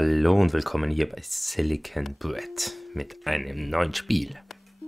Hallo und willkommen hier bei Silicon Bread mit einem neuen Spiel.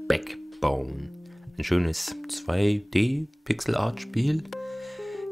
Backbone. Ein schönes 2D-Pixel-Art-Spiel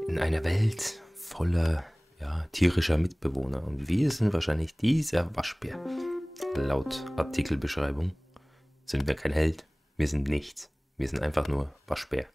in einer Welt voller ja, tierischer Mitbewohner. Und wir sind wahrscheinlich dieser Waschbär. Laut Artikelbeschreibung sind wir kein Held, wir sind nichts. Wir sind einfach nur Waschbär.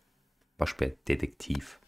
Waschbär-Detektiv.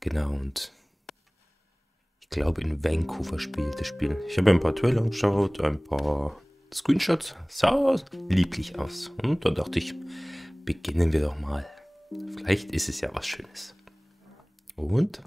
Genau, und glaube in Vancouver spielt das Spiel. Ich habe ein paar Trailer geschaut, ein paar Screenshots. Sah lieblich aus. Und da dachte ich, beginnen wir doch mal. Vielleicht ist es ja was Schönes. Und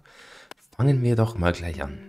fangen wir doch mal gleich an.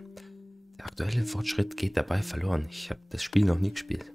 Der aktuelle Fortschritt geht dabei verloren. Ich habe das Spiel noch nie gespielt.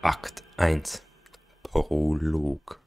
Akt 1 Prolog.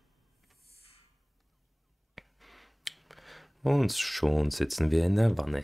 Und schon sitzen wir in der Wanne.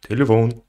Telefon.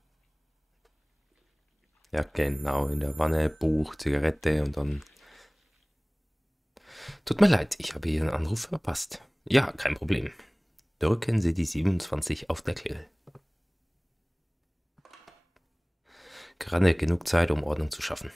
Ja, genau, in der Wanne, Buch, Zigarette und dann... Tut mir leid, ich habe Ihren Anruf verpasst. Ja, kein Problem. Drücken Sie die 27 auf der Klingel. Gerade genug Zeit, um Ordnung zu schaffen.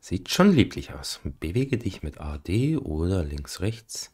Sieht schon lieblich aus. Bewege dich mit AD oder links rechts.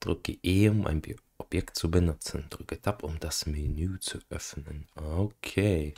Drücke E, um ein Objekt zu benutzen. Drücke Tab, um das Menü zu öffnen. Okay.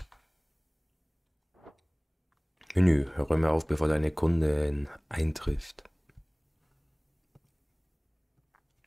Menü. Räume auf, bevor deine Kundin eintrifft.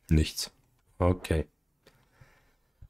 Nichts. Okay.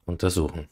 Untersuchen.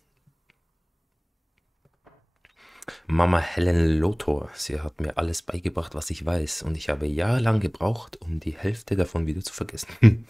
Mama Helen Lothor. Sie hat mir alles beigebracht, was ich weiß. Und ich habe jahrelang gebraucht, um die Hälfte davon wieder zu vergessen.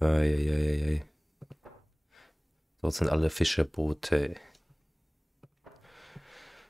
Eieieiei. Dort sind alle Fischerboote.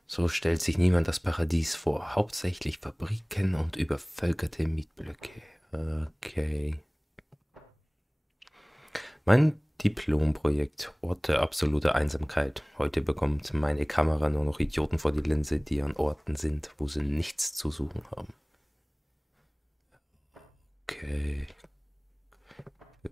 So stellt sich niemand das Paradies vor. Hauptsächlich Fabriken und übervölkerte Mietblöcke. Okay. Mein Diplomprojekt Orte absoluter Einsamkeit. Heute bekommt meine Kamera nur noch Idioten vor die Linse, die an Orten sind, wo sie nichts zu suchen haben. Okay.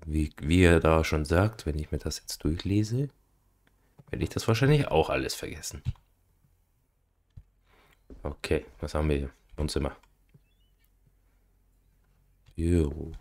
Wie, wie er da schon sagt, wenn ich mir das jetzt durchlese, werde ich das wahrscheinlich auch alles vergessen. Okay, was haben wir hier? Wohnzimmer. Büro.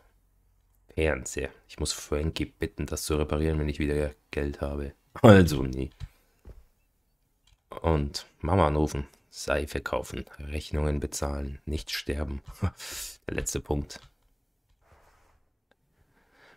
Fernseher. Ich muss Frankie bitten, das zu reparieren, wenn ich wieder Geld habe. Also nie. Und Mama anrufen, Seife kaufen, Rechnungen bezahlen, nicht sterben. Der letzte Punkt.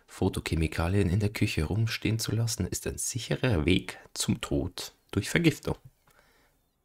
Fotochemikalien in der Küche rumstehen zu lassen, ist ein sicherer Weg zum Tod durch Vergiftung.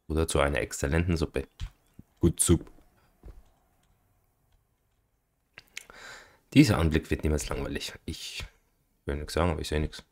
Oder zu einer exzellenten Suppe. Gut Suppe. Dieser Anblick wird niemals langweilig. Ich will nichts sagen, aber ich sehe nichts.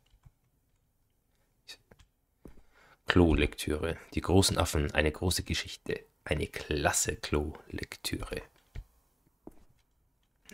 Klo-Lektüre. Die großen Affen, eine große Geschichte. Eine klasse Klo-Lektüre.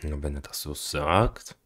Wenn er das so sagt,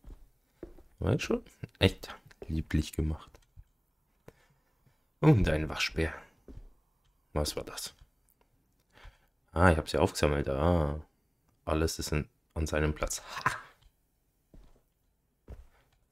war schon echt lieblich gemacht. Und ein Waschbär. Was war das? Ah, ich habe sie aufgesammelt. Ah, alles ist in, an seinem Platz. Ha!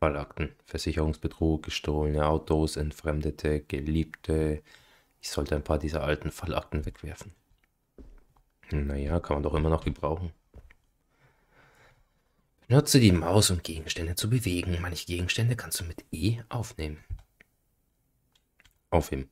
Fallakten, Versicherungsbetrug, gestohlene Autos, entfremdete, Geliebte. Ich sollte ein paar dieser alten Fallakten wegwerfen. Naja, kann man doch immer noch gebrauchen. Benutze die Maus, um Gegenstände zu bewegen. Manche Gegenstände kannst du mit E aufnehmen. Aufheben.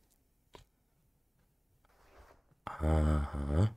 Aha.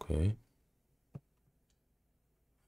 Okay.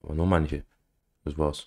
Aber nur manche. Das war's.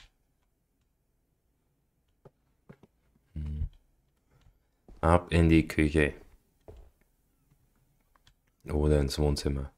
Hm. Ab in die Küche. Oder ins Wohnzimmer.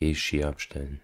Geschirr abstellen.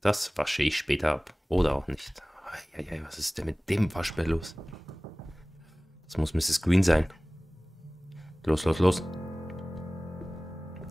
Das wasche ich später ab. Oder auch nicht. Eieiei, was ist denn mit dem Waschbär los? Das muss Mrs. Green sein. Los, los, los.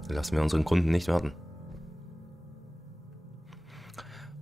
Lassen wir unseren Kunden nicht warten.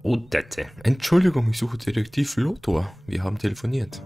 Odette. Entschuldigung, ich suche Detektiv Lothor. Wir haben telefoniert.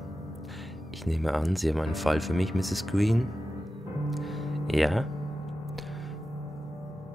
Ich Ich nehme an, Sie haben einen Fall für mich, Mrs. Green. Ja?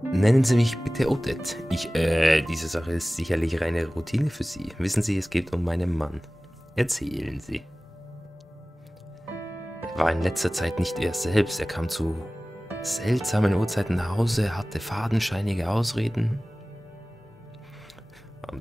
Nennen Sie mich bitte Odette. Ich, äh, diese Sache ist sicherlich reine Routine für Sie. Wissen Sie, es geht um meinen Mann. Erzählen Sie. Er war in letzter Zeit nicht er selbst. Er kam zu seltsamen Uhrzeiten nach Hause, hatte fadenscheinige Ausreden.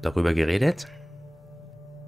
Darüber geredet?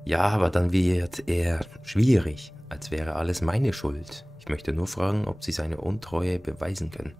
Ja, aber dann wird er schwierig, als wäre alles meine Schuld. Ich möchte nur fragen, ob Sie seine Untreue beweisen können.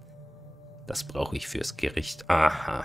Das brauche ich fürs Gericht. Aha.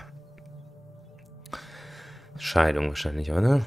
Scheidung wahrscheinlich, oder?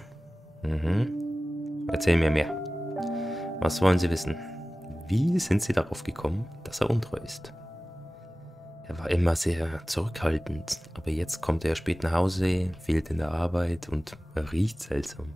Mhm. Erzähl mir mehr. Was wollen Sie wissen? Wie sind Sie darauf gekommen, dass er untreu ist? Er war immer sehr zurückhaltend, aber jetzt kommt er spät nach Hause, fehlt in der Arbeit und riecht seltsam.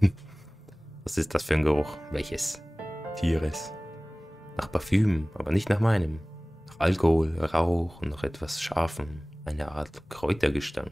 Was ist das für ein Geruch? Welches? Tieres. Nach Parfüm, aber nicht nach meinem. Nach Alkohol, Rauch und noch etwas Scharfem. Eine Art Kräutergestank.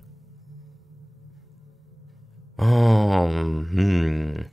Oh, hm.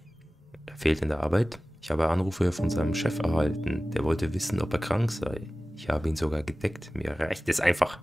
Er fehlt in der Arbeit. Ich habe Anrufe von seinem Chef erhalten. Der wollte wissen, ob er krank sei. Ich habe ihn sogar gedeckt. Mir reicht es einfach.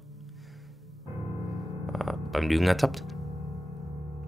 Ah, beim Lügen ertappt.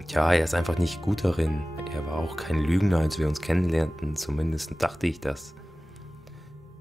Tja, er ist einfach nicht gut darin. Er war auch kein Lügner, als wir uns kennenlernten. Zumindest dachte ich das.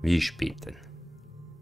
Wie spät denn?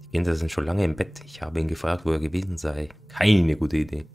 Die Kinder sind schon lange im Bett. Ich habe ihn gefragt, wo er gewesen sei. Keine gute Idee.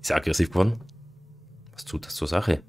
Ist er aggressiv geworden? Was tut das zur Sache?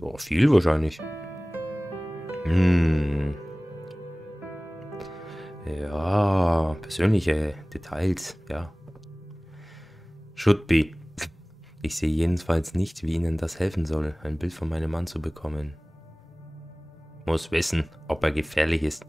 Ja, viel wahrscheinlich. Hm. Ja, persönliche Details, ja. Should be. Ich sehe jedenfalls nicht, wie Ihnen das helfen soll, ein Bild von meinem Mann zu bekommen. Muss wissen, ob er gefährlich ist.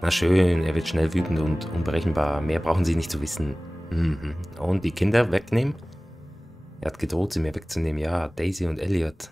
Na schön, er wird schnell wütend und unberechenbar. Mehr brauchen Sie nicht zu wissen. Mhm. Und die Kinder wegnehmen? Er hat gedroht, sie mir wegzunehmen. Ja, Daisy und Elliot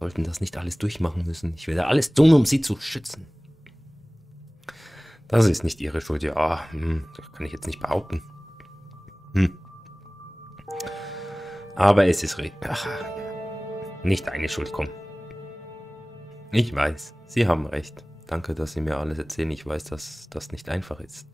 sollten das nicht alles durchmachen müssen. Ich werde alles tun, um sie zu schützen. Das ist nicht ihre Schuld. Ja, hm, das kann ich jetzt nicht behaupten. Hm. Aber es ist Ach, nicht deine Schuld, komm. Ich weiß, Sie haben recht. Danke, dass Sie mir alles erzählen. Ich weiß, dass das nicht einfach ist.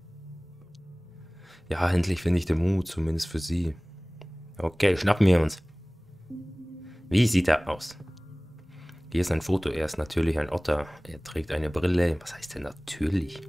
Ja, endlich finde ich den Mut, zumindest für Sie. Okay, schnappen wir uns. Wie sieht er aus? Hier ist ein Foto. Er ist natürlich ein Otter. Er trägt eine Brille. Was heißt denn natürlich?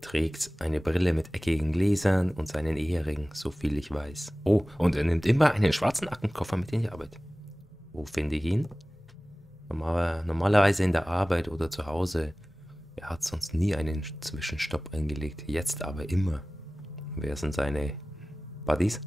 Trägt eine Brille mit eckigen Gläsern und seinen Ehering, so viel ich weiß. Oh, und er nimmt immer einen schwarzen Aktenkoffer mit in die Arbeit. Wo finde ich ihn? Normal, normalerweise in der Arbeit oder zu Hause. Er hat sonst nie einen Zwischenstopp eingelegt, jetzt aber immer. Wer sind seine Buddies?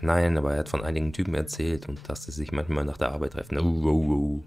Nein, aber er hat von einigen Typen erzählt und dass sie sich manchmal nach der Arbeit treffen. Oh, oh, oh.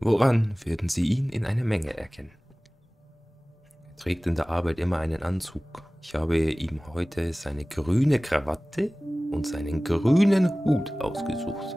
Woran würden Sie ihn in einer Menge erkennen? Er trägt in der Arbeit immer einen Anzug. Ich habe ihm heute seine grüne Krawatte und seinen grünen Hut ausgesucht.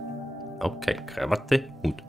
Okay, Krawatte, Hut.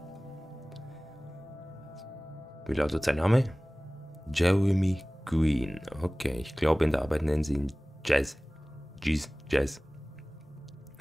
Wie lautet sein Name? Jeremy Green. Okay, ich glaube in der Arbeit nennen sie ihn Jazz. Jeez, Jazz.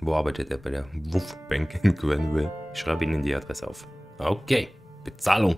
Wo arbeitet er? Bei der Wuff Bank in Granville. Ich schreibe Ihnen die Adresse auf. Okay. Bezahlung.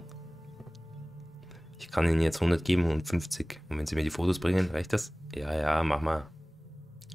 Ich kann Ihnen jetzt 100 geben und 50. Und wenn Sie mir die Fotos bringen, reicht das? Ja, ja, mach mal.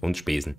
Und Spesen.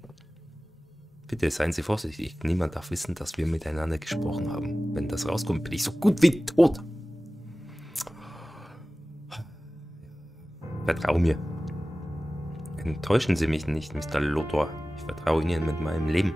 Bitte seien Sie vorsichtig. Niemand darf wissen, dass wir miteinander gesprochen haben. Wenn das rauskommt, bin ich so gut wie tot. Vertrau mir. Enttäuschen Sie mich nicht, Mr. Lothar. Ich vertraue Ihnen mit meinem Leben.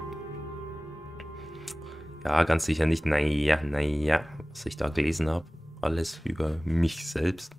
Ja, ganz sicher nicht. Naja, naja, was ich da gelesen habe. Alles über mich selbst.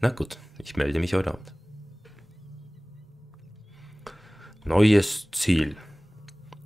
Na gut, ich melde mich heute Abend. Neues Ziel.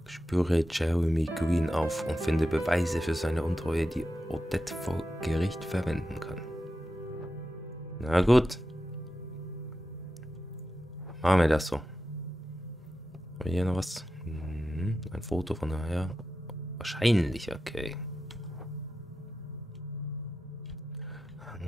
Spüre Jeremy Green auf und finde Beweise für seine Untreue, die Odette vor Gericht verwenden kann. Na gut. Machen wir das so. Haben wir hier noch was? Hm, ein Foto von daher. Wahrscheinlich, okay.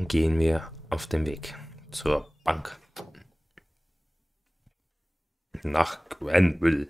gehen wir auf den Weg zur Bank. Nach Granville.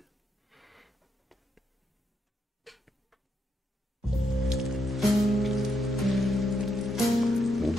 Oh.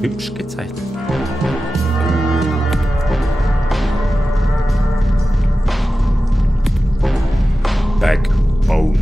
Hübsch gezeichnet. Backbone.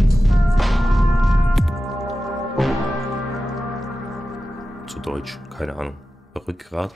Zu Deutsch, keine Ahnung. Rückgrat.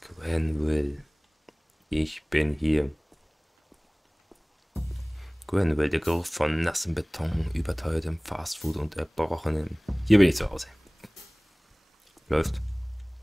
Gwenville. Ich bin hier. Gwenville, der Geruch von nassem Beton, überteuertem Fastfood und erbrochenem. Hier bin ich zu Hause. Läuft.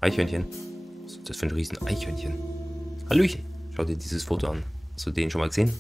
Eichhörnchen. Was ist das für ein riesen Eichhörnchen? Hallöchen. Schau dir dieses Foto an. Hast du den schon mal gesehen?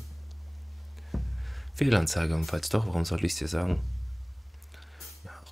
Fehlanzeige und falls doch, warum soll ich es dir sagen?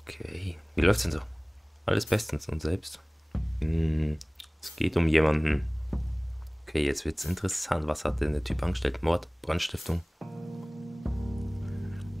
Okay. Wie läuft's denn so? Alles bestens und selbst? Hm, es geht um jemanden. Okay, jetzt wird's interessant. Was hat denn der Typ angestellt? Mord, Brandstiftung?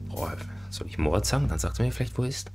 Boah, soll ich Mord sagen? Dann sagt er mir vielleicht, wo er ist.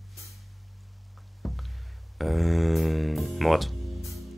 Ähm, Mord.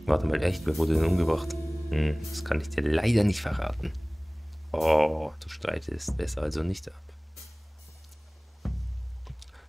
Warte mal, echt? Wer wurde denn umgebracht? Hm, das kann ich dir leider nicht verraten. Oh, du streitest besser also nicht ab.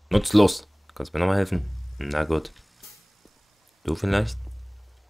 Nutzlos. Kannst du mir nochmal helfen? Na gut. Du vielleicht?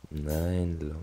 Nein.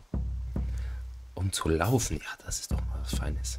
Um zu laufen, ja, das ist doch mal was Feines.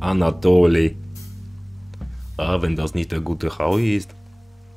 Anatoli. Ah, wenn das nicht der gute Raui ist.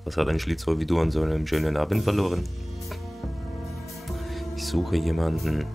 Was hat ein Schlitzohr wie du an so einem schönen Abend verloren? Ich suche jemanden.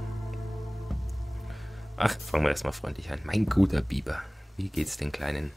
Ach, fangen wir erstmal freundlich an. Mein guter Biber. Wie geht's den Kleinen?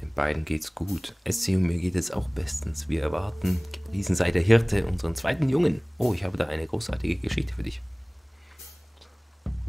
Den beiden geht's gut. Essie und mir geht es auch bestens. Wir erwarten, gepriesen sei der Hirte, unseren zweiten Jungen. Oh, ich habe da eine großartige Geschichte für dich.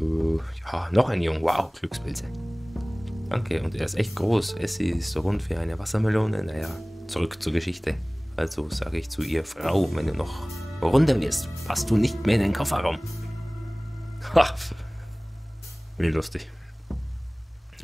Uh, ja, noch ein Jungen. Wow, Glückspilze. Danke, und er ist echt groß. Essie ist so rund wie eine Wassermelone. Naja, zurück zur Geschichte. Also sage ich zu ihr, Frau, wenn du noch runder wirst, passt du nicht mehr in den Kofferraum. Ha! Wie lustig.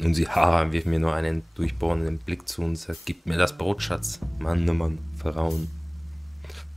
Und sie, ha, wirft mir nur einen durchbohrenden Blick zu und sagt, gib mir das Brot, Schatz. Mann, oh Mann, Frauen.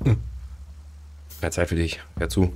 Hm. Keine Zeit für dich, hör zu.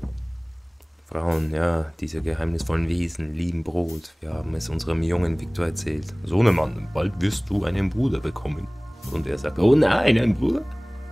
Frauen, ja, diese geheimnisvollen Wesen lieben Brot. Wir haben es unserem jungen Viktor erzählt. Sohnemann, bald wirst du einen Bruder bekommen. Und er sagt, oh nein, ein Bruder?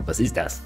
Was ist das?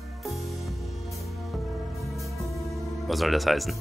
Was soll das heißen?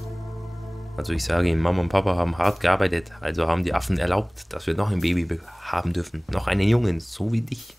Also ich sage ihm, Mama und Papa haben hart gearbeitet, also haben die Affen erlaubt, dass wir noch ein Baby haben dürfen. Noch einen Jungen, so wie dich.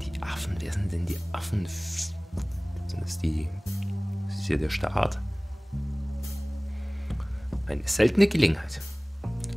Die Affen, wer sind denn die Affen? Sind das die... Das ist hier der Staat. Eine seltene Gelegenheit.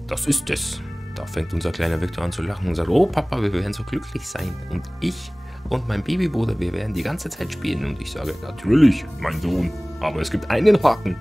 Das ist es. Da fängt unser kleiner Viktor an zu lachen und sagt, oh Papa, wir werden so glücklich sein. Und ich und mein Babybruder, wir werden die ganze Zeit spielen. Und ich sage, natürlich, mein Sohn. Aber es gibt einen Haken.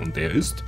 Und der ist,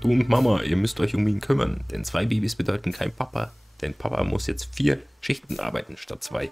du und Mama, ihr müsst euch um ihn kümmern. Denn zwei Babys bedeuten kein Papa. Denn Papa muss jetzt vier Schichten arbeiten statt zwei.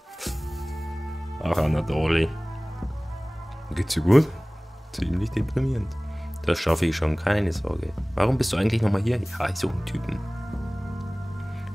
Ach, Anatoli. Geht's dir gut? Ziemlich deprimierend. Das schaffe ich schon, keine Sorge. Warum bist du eigentlich nochmal hier? Ja, ich suche einen Typen.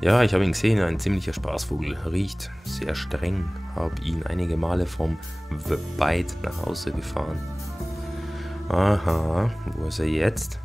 Ja, ich habe ihn gesehen, ein ziemlicher Spaßvogel. Riecht sehr streng. Habe ihn einige Male vom The Bite nach Hause gefahren. Aha, wo ist er jetzt?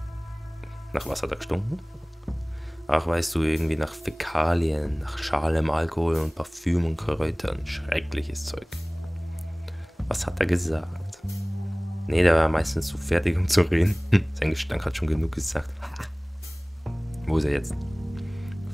Nach was hat er gestunken? Ach, weißt du, irgendwie nach Fäkalien, nach schalem Alkohol und Parfüm und Kräutern. Schreckliches Zeug. Was hat er gesagt? Nee, der war meistens zu fertig, um zu reden. Sein Gestank hat schon genug gesagt. Wo ist er jetzt?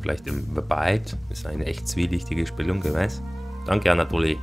Vielleicht im Bite? Ist eine echt zwielichtige Spelunke, weißt? Danke, Anatoli.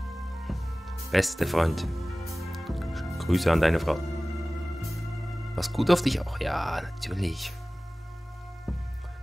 Beste Freund. Grüße an deine Frau. Was gut auf dich auch? Ja, natürlich.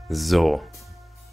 So.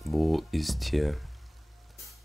Wo ist hier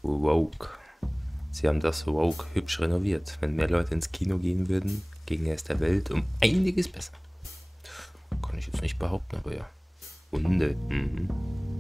Woke? Sie haben das Woke hübsch renoviert. Wenn mehr Leute ins Kino gehen würden, ginge es der Welt um einiges besser. Kann ich jetzt nicht behaupten, aber ja. Hunde. Mhm.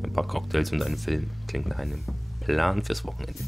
Ein paar Cocktails und einen Film. Klingt nach einem Plan fürs Wochenende.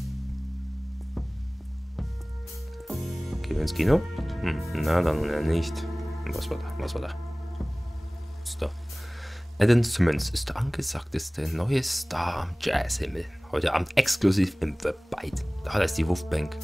Gehen wir ins Kino? Hm, na, dann nicht. Was war da? Was war da? Star. Adam Simmons ist der angesagteste neue Star am Jazzhimmel. Heute Abend exklusiv im The Bite. Da ist die Wolfbank.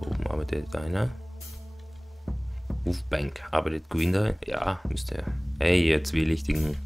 Oben arbeitet einer. Wolfbank arbeitet Green da? Ja, müsste er. Hey, ihr zwielichtigen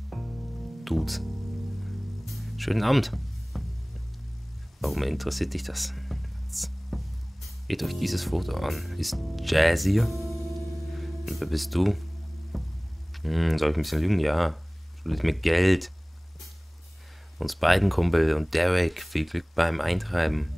Dudes. Schönen Abend. Warum interessiert dich das? Geht euch dieses Foto an. Ist Jazzier Und wer bist du? Hm, soll ich ein bisschen lügen? Ja. Schuldet mir Geld. Uns beiden, Kumpel und Derek, viel Glück beim Eintreiben.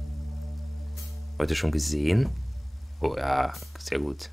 Heute schon gesehen? Oh ja, sehr gut.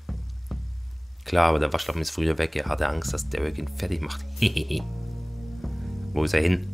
Klar, aber der Waschlappen ist früher weg. Er hatte Angst, dass Derek ihn fertig macht. Wo ist er hin?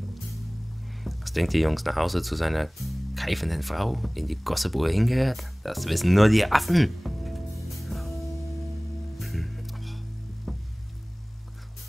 Was denkt ihr, Jungs? Nach Hause zu seiner keifenden Frau? In die Gosse, wo er hingehört? Das wissen nur die Affen.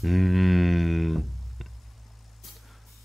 Hm.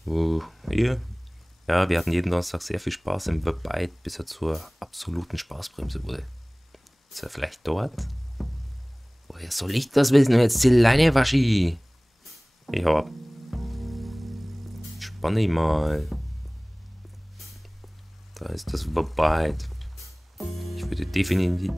Uh, hier? Ja, wir hatten jeden Donnerstag sehr viel Spaß im Verbite, bis er zur absoluten Spaßbremse wurde. Ist er vielleicht dort? Woher soll ich das wissen? Jetzt alleine, Waschi. Ja. Spann ich mal. Da ist das Verbite. Ich würde definitiv,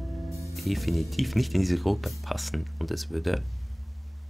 definitiv nicht in diese Gruppe passen und es würde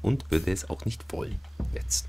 und würde es auch nicht wollen. Jetzt.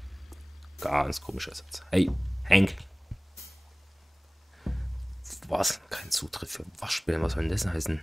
Ganz komischer Satz. Hey, Hank. Was? Kein Zutritt für Waschbären, was soll denn das heißen?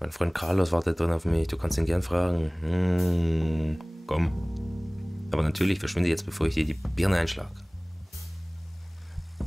Mein Freund Carlos wartet drin auf mich. Du kannst ihn gern fragen. Hm, komm. Aber natürlich verschwinde jetzt, bevor ich dir die Birne einschlag.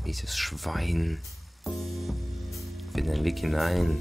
Dieses Schwein. Finde einen Weg hinein.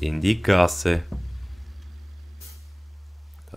In die Gasse.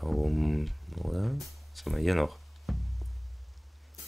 Da oder? Was haben wir hier noch?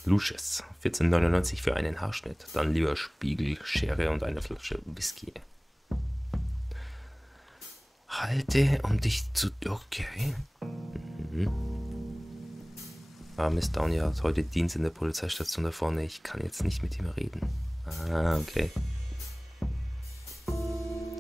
Lucius, 14,99 für einen Haarschnitt. Dann lieber Spiegel, Schere und eine Flasche Whisky. Halte, um dich zu... Okay. Mhm. Ah, Miss Downey hat heute Dienst in der Polizeistation da vorne. Ich kann jetzt nicht mit ihm reden. Ah, okay.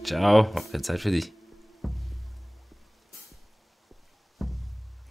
Ciao, hab keine Zeit für dich.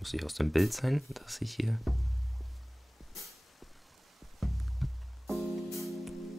Muss ich aus dem Bild sein, dass ich hier...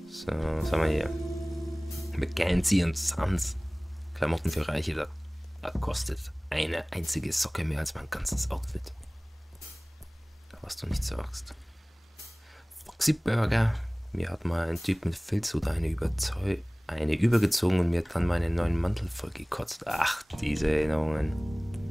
So, was haben wir hier? McKenzie und Sons. Klamotten für Reiche, da, kostet eine einzige Socke mehr als mein ganzes Outfit. Was du nicht sagst. Foxy Burger. Mir hat mal ein Typ mit Filzhut eine, Überzeu eine übergezogen und mir dann meinen neuen Mantel vollgekotzt. Ach, diese Erinnerungen.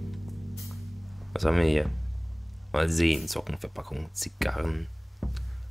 Was haben wir hier? Mal sehen. Sockenverpackung, Zigarren.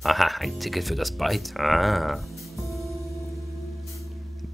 Aha, ein Ticket für das Byte. Ah.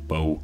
Bow.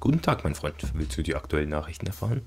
Guten Tag, mein Freund. Willst du die aktuellen Nachrichten erfahren?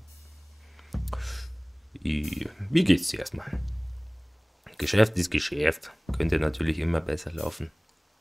Wie geht's dir erstmal? Geschäft ist Geschäft. Könnte natürlich immer besser laufen.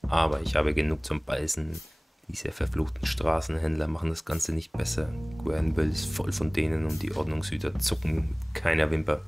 Aber ich habe genug zum Beißen. Diese verfluchten Straßenhändler machen das Ganze nicht besser. Granville ist voll von denen und die Ordnungshüter zucken keiner Wimper.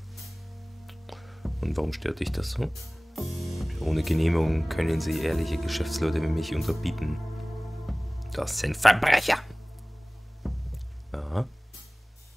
Und warum stört dich das so? Ohne Genehmigung können sie ehrliche Geschäftsleute wie mich unterbieten. Das sind Verbrecher! Ja.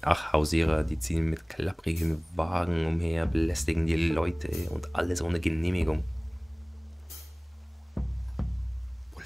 Ach, Hausierer, die ziehen mit klapprigen Wagen umher, belästigen die Leute und alles ohne Genehmigung.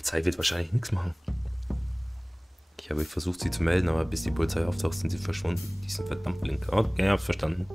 Polizei wird wahrscheinlich nichts machen. Ich habe versucht, sie zu melden, aber bis die Polizei auftaucht, sind sie verschwunden. Die sind verdammt blink. Okay, hab's verstanden.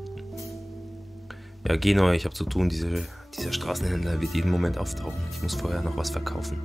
Ja, geh neu, ich habe zu tun. Diese, dieser Straßenhändler wird jeden Moment auftauchen. Ich muss vorher noch was verkaufen.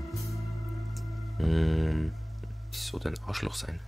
Hm, wie soll denn Arschloch sein?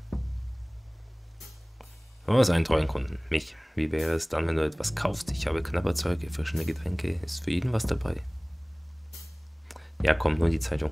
Was einen treuen Kunden? Mich. Wie wäre es dann, wenn du etwas kaufst? Ich habe Knabberzeug, erfrischende Getränke. Ist für jeden was dabei. Ja, komm, nur die Zeitung.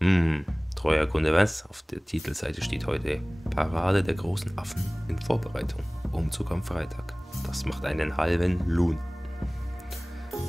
Hm, treuer Kunde, was? Auf der Titelseite steht heute Parade der großen Affen in Vorbereitung. Umzug am Freitag. Das macht einen halben Lohn.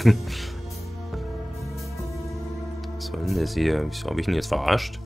was soll denn das hier? Wieso habe ich ihn jetzt verarscht?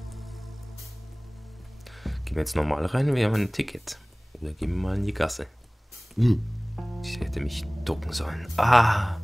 Gehen wir jetzt normal rein? Wir haben ein Ticket. Oder gehen wir mal in die Gasse. Hm. Ich hätte mich ducken sollen. Ah!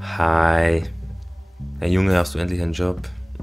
Hi. Herr Junge, hast du endlich einen Job?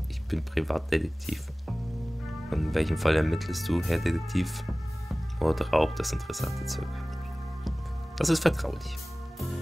Ich bin Privatdetektiv. in welchem Fall ermittelst du, Herr Detektiv? Oder raubt das interessante Zeug? Das ist vertraulich.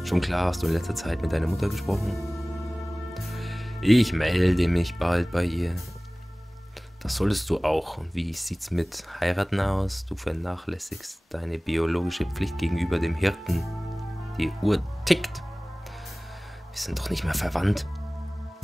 Schon klar, hast du in letzter Zeit mit deiner Mutter gesprochen? Ich melde mich bald bei ihr. Das solltest du auch. Und wie sieht's mit Heiraten aus? Du vernachlässigst deine biologische Pflicht gegenüber dem Hirten. Die Uhr tickt. Wir sind doch nicht mehr verwandt.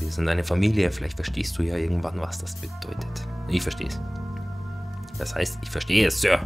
Wir sind eine Familie. Vielleicht verstehst du ja irgendwann, was das bedeutet. Ich versteh's. Das heißt, ich verstehe es, Sir.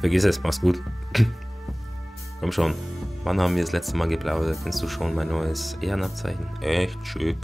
Vergiss es, mach's gut. Komm schon. Wann haben wir das letzte Mal geplaudert? Kennst du schon mein neues Ehrenabzeichen? Echt schick.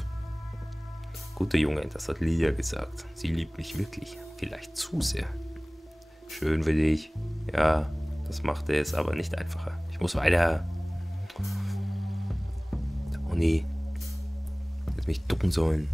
Guter Junge, das hat Lia gesagt. Sie liebt mich wirklich. Vielleicht zu sehr. Schön für dich. Ja, das macht es aber nicht einfacher. Ich muss weiter. Oh nee. Hätte mich ducken sollen.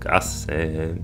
Gasse.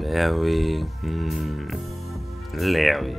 Larry. Hm. Larry.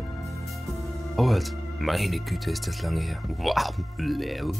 Oh, meine Güte, ist das lange her. Wow, Larry.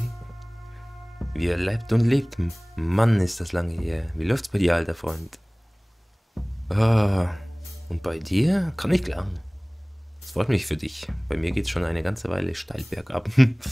Wie er lebt und lebt. Mann, ist das lange her. Wie läuft's bei dir, alter Freund? Ah, und bei dir? Kann ich klagen. Freut mich für dich. Bei mir geht's schon eine ganze Weile steil bergab.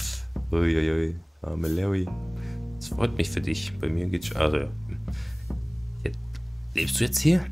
Uiuiui, arme Larry. Das freut mich für dich. Bei mir geht's schon... Also, lebst du jetzt hier?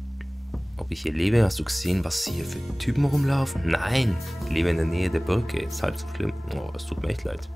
Ob ich hier lebe, hast du gesehen, was hier für Typen rumlaufen? Nein, ich lebe in der Nähe der Brücke. Ist halb so schlimm. Oh, es tut mir echt leid.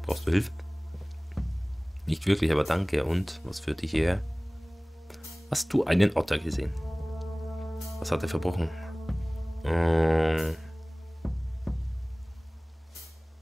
Brauchst du Hilfe? Nicht wirklich, aber danke. Und, was führt dich hierher? Hast du einen Otter gesehen? Was hat er verbrochen? Ähm,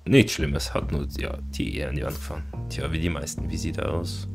nichts Schlimmes, hat nur ja, die Ehe an die Wand gefahren. Tja, wie die meisten. Wie sieht er aus?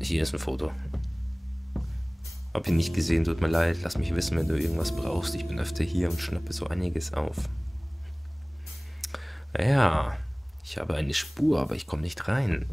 Hier ist ein Foto. Hab ihn nicht gesehen, tut mir leid. Lass mich wissen, wenn du irgendwas brauchst. Ich bin öfter hier und schnappe so einiges auf. Ja, ich habe eine Spur, aber ich komme nicht rein.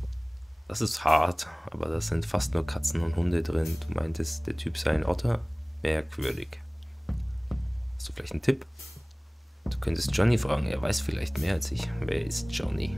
Das ist hart, aber da sind fast nur Katzen und Hunde drin. Du meintest, der Typ sei ein Otter? Merkwürdig. Hast du vielleicht einen Tipp? Du könntest Johnny fragen, er weiß vielleicht mehr als ich. Wer ist Johnny?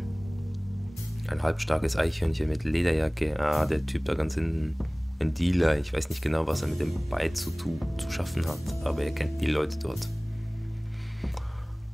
Ein halbstarkes Eichhörnchen mit Lederjacke. Ah, der Typ da ganz hinten ein Dealer. Ich weiß nicht genau, was er mit dem Bei zu, zu schaffen hat, aber er kennt die Leute dort.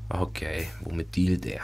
Okay, womit dealt er?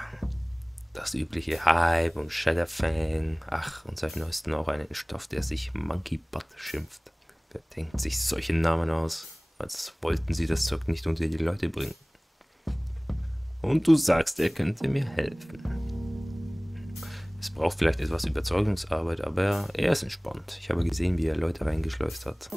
Das übliche Hype und Shadowfang. Ach, und seit neuestem auch einen Stoff, der sich Monkey Butt schimpft. Wer denkt sich solche Namen aus? Als wollten sie das Zeug nicht unter die Leute bringen. Und du sagst, er könnte mir helfen. Es braucht vielleicht etwas Überzeugungsarbeit, aber er ist entspannt. Ich habe gesehen, wie er Leute reingeschleust hat.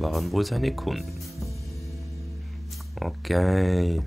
Waren wohl seine Kunden. Okay.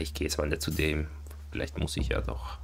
Ich gehe jetzt mal nicht zu dem. Vielleicht muss ich ja doch.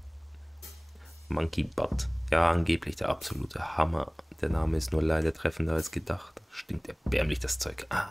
Monkey Butt. Ja, angeblich der absolute Hammer. Der Name ist nur leider treffender als gedacht. Stinkt erbärmlich das Zeug. Ah.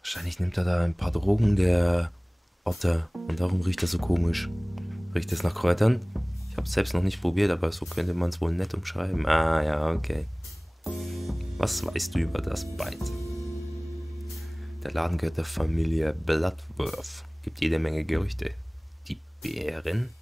Wahrscheinlich nimmt er da ein paar Drogen, der Otter. Und darum riecht er so komisch. Riecht es nach Kräutern? Ich habe es selbst noch nicht probiert, aber so könnte man es wohl nett umschreiben. Ah, ja, okay. Was weißt du über das Byte? Der Laden gehört der Familie Bloodworth. Gibt jede Menge Gerüchte. Die Bären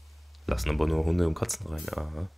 lassen aber nur Hunde und Katzen rein. Aha.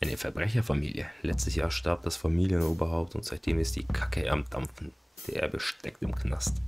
Eine Verbrecherfamilie. Letztes Jahr starb das Familienoberhaupt und seitdem ist die Kacke am Dampfen. Der Erbe im Knast.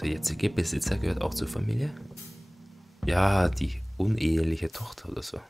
Der jetzige Besitzer gehört auch zur Familie? Ja, die uneheliche Tochter oder so.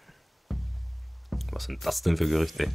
Was sind das denn für Gerüchte?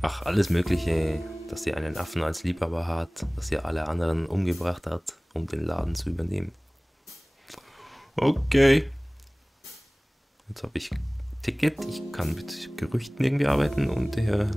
Ach, alles Mögliche, dass sie einen Affen als Liebhaber hat, dass sie alle anderen umgebracht hat, um den Laden zu übernehmen. Okay. Jetzt habe ich Ticket, ich kann mit Gerüchten irgendwie arbeiten und der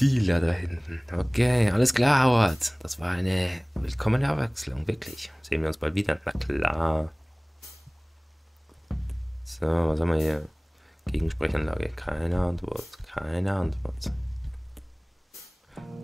Dealer da hinten. Okay, alles klar, Howard. Das war eine willkommene Abwechslung, wirklich. Sehen wir uns bald wieder? Na klar. So, was haben wir hier? Gegensprechanlage. Keine Antwort. Keine Antwort.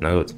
Na gut.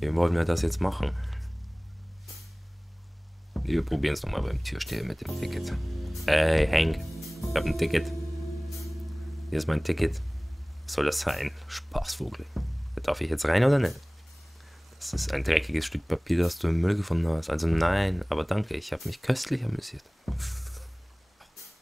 Wie wollen wir das jetzt machen? Wir probieren es nochmal beim Türsteher mit dem Ticket. Ey, Hank. Ich habe ein Ticket. Hier ist mein Ticket. Soll das sein? Spaßvogel. Darf ich jetzt rein oder nicht? Das ist ein dreckiges Stück Papier, das du im Müll gefunden hast. Also nein, aber danke, ich habe mich köstlich amüsiert.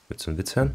Willst du einen Witz hören?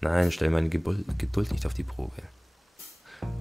Nein, stell meine Geduld nicht auf die Probe.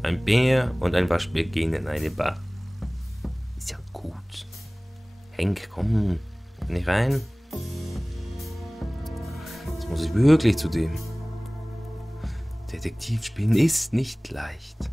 Ein Bär und ein Waschbär gehen in eine Bar. Ist ja gut. Henk, komm, nicht rein. Jetzt muss ich wirklich zu dem. Detektivspielen ist nicht leicht.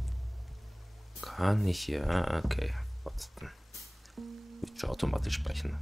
Kann ich ja. Okay. Ich schon automatisch sprechen.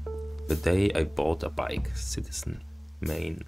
The day I bought a bike, Citizen, Maine.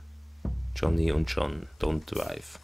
Johnny und John, don't drive.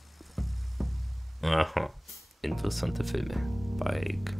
Aha, interessante Filme. Bike.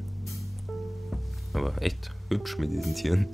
Aber echt hübsch mit diesen Tieren.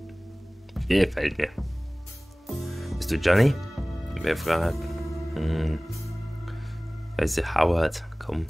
Gefällt mir. Bist du Johnny? Wer fragt? Hm. Heiße Howard. Komm.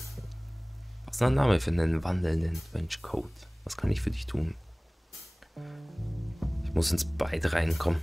Was ist ein Name für einen wandelnden Trenchcoat? Was kann ich für dich tun? Ich muss ins Beid reinkommen.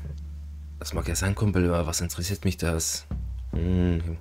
Das mag ja sein, Kumpel, aber was interessiert mich das? Hm.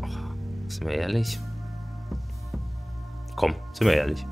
Och, sind wir ehrlich? Komm, sind wir ehrlich.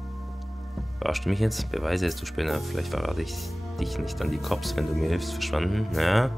Verarschst du mich jetzt? Beweise es, du Spinner. Vielleicht verrate ich dich nicht an die Cops, wenn du mir hilfst. Verschwanden? Ja?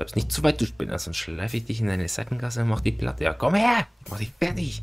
Treib's nicht zu weit, du Spinner, sonst schleife ich dich in eine Seitengasse und mach die Platte. Ja, komm her! Mach dich fertig!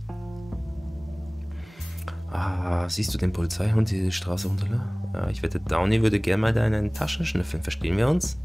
Ah, siehst du den Polizeihund die Straße runter? Ja, ich wette, Downey würde gerne mal deine Taschen schnüffeln. Verstehen wir uns?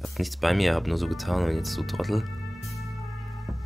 Ich hab nichts bei mir, hab nur so getan und jetzt so Trottel.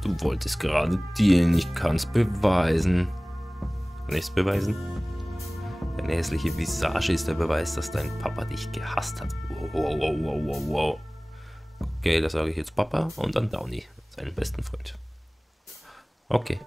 Du wolltest gerade dealen, ich kann's beweisen. Nichts beweisen? Deine hässliche Visage ist der Beweis, dass dein Papa dich gehasst hat. Wow, wow, wow, wow, wow. Okay, das sage ich jetzt Papa und dann Downey, seinen besten Freund. Okay.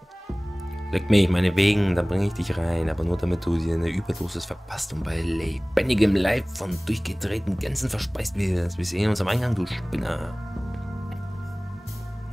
Leck mich meine Wegen, dann bringe ich dich rein, aber nur damit du dir eine Überdosis verpasst und bei lebendigem Leib von durchgedrehten Gänsen verspeist wirst. Wir sehen uns am Eingang, du Spinner.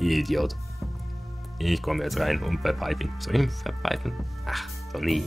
Idiot. Ich komme jetzt rein und verpfeifen. Soll ich ihn verpfeifen? Ach, Johnny.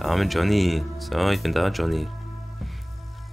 Arme Johnny. So, ich bin da, Johnny.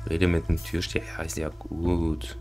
Rede mit dem Türsteher. Ja, ist ja gut.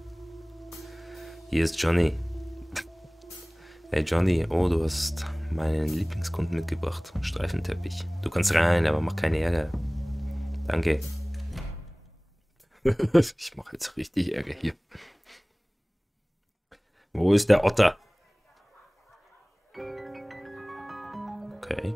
Hier ist Johnny. Hey Johnny, oh, du hast meinen Lieblingskunden mitgebracht. Streifenteppich. Du kannst rein, aber mach keine Ärger. Danke. ich mache jetzt richtig Ärger hier. Wo ist der Otter? Okay.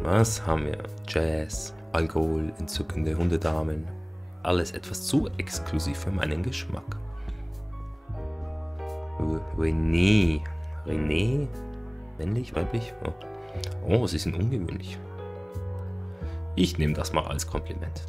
Was haben wir? Jazz, Alkohol, entzückende Hundedamen. Alles etwas zu exklusiv für meinen Geschmack. René. René? Männlich, weiblich? Oh. oh, sie sind ungewöhnlich. Ich nehme das mal als Kompliment.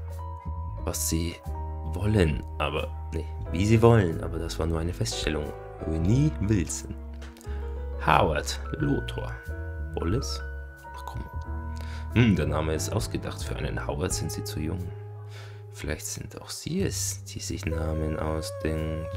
Was sie wollen, aber. Nee, wie sie wollen, aber das war nur eine Feststellung. René Wilson. Howard Lothar. Wallace? Ach komm. Hm, der Name ist ausgedacht. Für einen Howard sind sie zu jung. Vielleicht sind auch sie es, die sich Namen ausdenkt.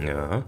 Ja,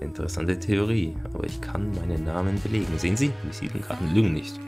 interessante Theorie. Aber ich kann meinen Namen belegen. Sehen Sie, Visitenkarten lügen nicht.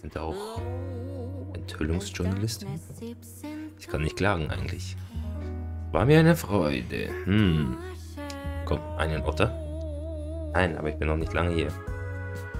Sind auch Enthüllungsjournalistin? Ich kann nicht klagen eigentlich. War mir eine Freude. Hm. Komm, einen Otter? Nein, aber ich bin noch nicht lange hier.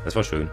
Das war schön.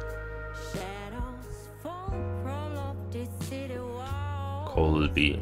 Colby,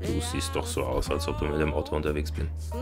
du siehst doch so aus, als ob du mit dem Auto unterwegs bist.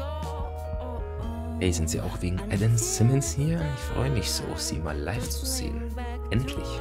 Hey, sind Sie auch wegen Alan Simmons hier? Ich freue mich so, Sie mal live zu sehen. Endlich.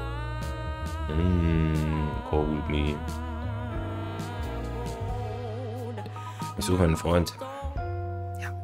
Mmh, Colby. Ich suche einen Freund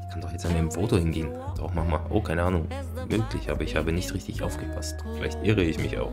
kann doch jetzt an dem Foto hingehen. Doch, mach mal. Oh, keine Ahnung. Möglich, aber ich habe nicht richtig aufgepasst. Vielleicht irre ich mich auch.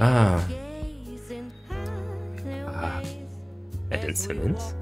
Ah. Simmons?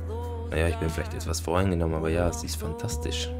Naja, ich bin vielleicht etwas voreingenommen, aber ja, sie ist fantastisch.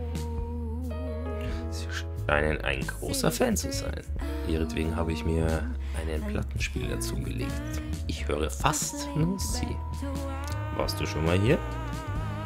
Sie scheinen ein großer Fan zu sein. Ihretwegen habe ich mir einen Plattenspieler zugelegt. Ich höre fast nur sie. Warst du schon mal hier?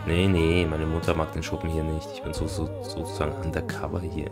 Nee, nee, meine Mutter mag den Schuppen hier nicht. Ich bin so, so sozusagen undercover hier.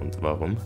Und warum?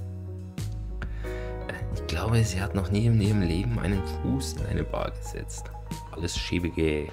Äh, ich glaube, sie hat noch nie in ihrem Leben einen Fuß in eine Bar gesetzt. Alles schäbige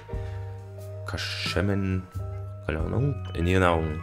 Kaschemmen, keine Ahnung, in ihren Augen.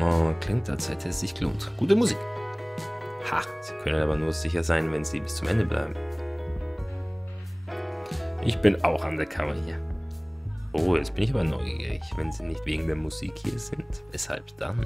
Oh, klingt, als hätte es sich gelohnt. Gute Musik. Ha, sie können aber nur sicher sein, wenn sie bis zum Ende bleiben. Ich bin auch undercover hier. Oh, jetzt bin ich aber neugierig. Wenn Sie nicht wegen der Musik hier sind, weshalb dann?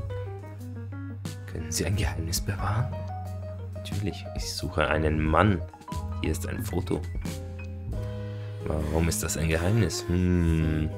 Können Sie ein Geheimnis bewahren? Natürlich, ich suche einen Mann. Hier ist ein Foto. Warum ist das ein Geheimnis? Hm.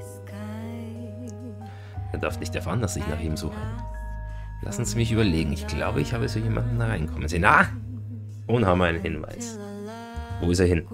Er darf nicht erfahren, dass ich nach ihm suche. Lassen Sie mich überlegen. Ich glaube, ich habe so jemanden da reinkommen sehen. Ah! Und haben einen Hinweis. Wo ist er hin?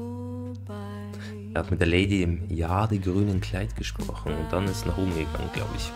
Er hat mit der Lady im jadegrünen Kleid gesprochen und dann ist nach oben gegangen, glaube ich.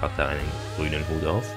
Hat er einen grünen Hut auf?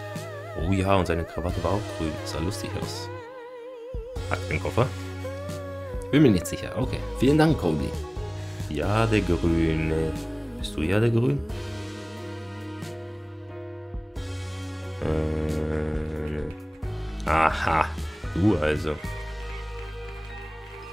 Oh ja, und seine Krawatte war auch grün. Sah lustig aus. Hat den Koffer? Bin mir nicht sicher. Okay. Vielen Dank, Colby. Ja, der Grüne. Bist du ja der Grün? Äh, aha. Du also.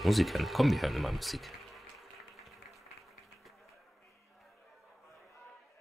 Musik hören. Komm, wir hören immer Musik.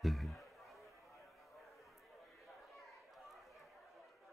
Mhm.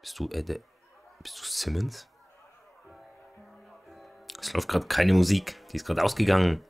Bist du Ed? Bist du Simmons? Es läuft gerade keine Musik. Die ist gerade ausgegangen.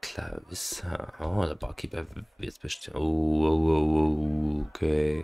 Clarissa. Oh, der Barkeeper wird bestimmt. Oh, oh, oh, oh, okay.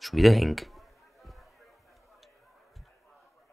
Schon wieder Henk.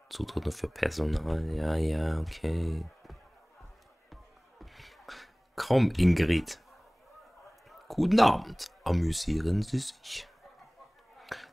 Zutritt nur für Personal. Ja, ja, okay. Komm, Ingrid. Guten Abend. Amüsieren Sie sich.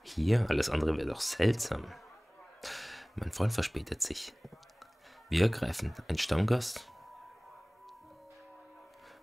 Hier, alles andere wäre doch seltsam. Mein Freund verspätet sich. Wir ergreifen. Ein Stammgast?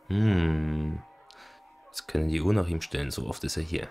Hm. Was können die Uhr nach ihm stellen? So oft ist er hier.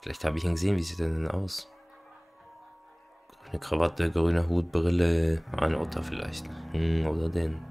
Vielleicht habe ich ihn gesehen. Wie sieht er denn aus? Grüne Krawatte, grüner Hut, Brille. Ein Otter vielleicht. Hm, oder den.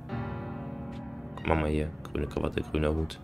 Komm mal hier. Grüne Krawatte, grüner Hut.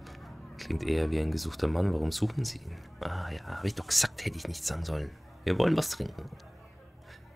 Klingt eher wie ein gesuchter Mann. Warum suchen sie ihn? Ah ja, habe ich doch gesagt, hätte ich nicht sagen sollen. Wir wollen was trinken.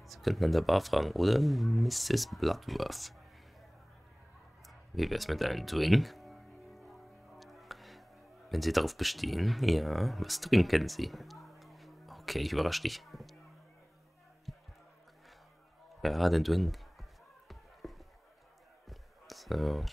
Sie könnten an der Bar fragen, oder Mrs. Bloodworth? Wie wär's mit einem Drink? Wenn Sie darauf bestehen, ja. Was trinken Sie? Okay, ich überrasche dich. Ja, den Drink. So.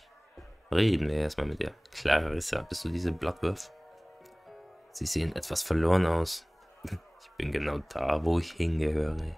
Reden wir erstmal mit der Clarissa. Bist du diese Bloodworth? Sie sehen etwas verloren aus. Ich bin genau da, wo ich hingehöre.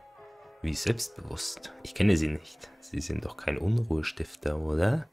Wie selbstbewusst. Ich kenne sie nicht. Sie sind doch kein Unruhestifter, oder?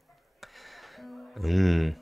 Hm.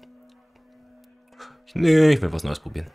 Nee, ich will was Neues probieren.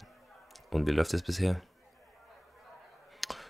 Und wie läuft es bisher?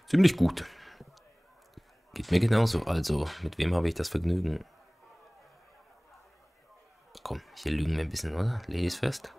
Ziemlich gut. Geht mir genauso. Also, mit wem habe ich das Vergnügen? Komm, hier lügen wir ein bisschen, oder? Ladies first.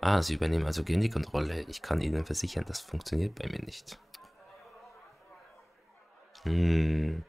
Ah, Sie übernehmen also gegen die Kontrolle. Ich kann Ihnen versichern, das funktioniert bei mir nicht. Hm.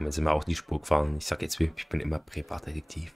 Jetzt sind wir auch die Spur gefahren. Ich sage jetzt, ich bin immer Privatdetektiv.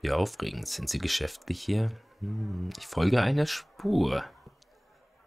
Wie aufregend. Sind Sie geschäftlich hier? Hm, ich folge einer Spur.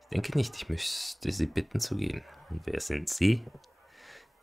Ich denke nicht. Ich müsste Sie bitten zu gehen. Und wer sind Sie?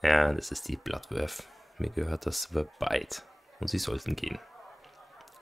Ja, das ist die Bloodworth. Mir gehört das Verbite. Und sie sollten gehen.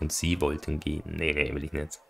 Und sie wollten gehen. Nee, nee, will ich nicht.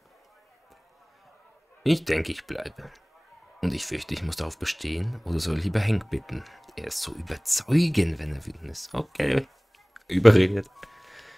Ich denke, ich bleibe. Und ich fürchte, ich muss darauf bestehen. Oder soll ich lieber Hank bitten? Er ist so überzeugend, wenn er wütend ist. Okay. Überredet.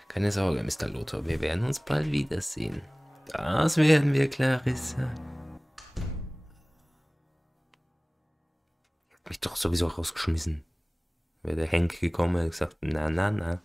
Keine Sorge, Mr. Lothar. Wir werden uns bald wiedersehen. Das werden wir, Clarissa. Hat mich doch sowieso rausgeschmissen wäre der Henk gekommen und gesagt, na, na, na.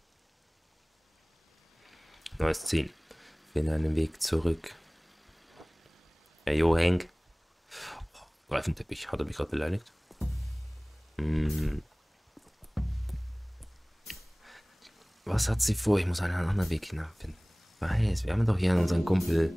Neues Ziel. Finde einen Weg zurück. Hey, jo, Henk. Oh, Reifenteppich. Hat er mich gerade beleidigt? Hm. Was hat sie vor? Ich muss einen anderen Weg hinabfinden. Weiß, wir haben doch hier unseren Kumpel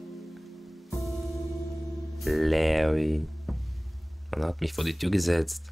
Larry. Man hat mich vor die Tür gesetzt.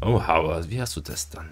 Oh, Howard, wie hast du das dann?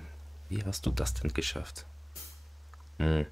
Wie hast du das denn geschafft? Hm.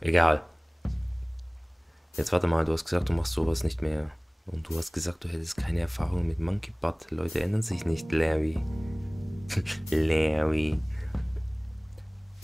Egal. Jetzt warte mal, du hast gesagt, du machst sowas nicht mehr. Und du hast gesagt, du hättest keine Erfahrung mit Monkey Butt. Leute ändern sich nicht, Larry. Larry.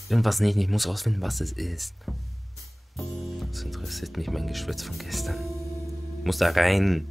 Irgendwas nicht, ich muss rausfinden, was es ist. Das interessiert mich mein Geschwätz von gestern. Ich muss da rein.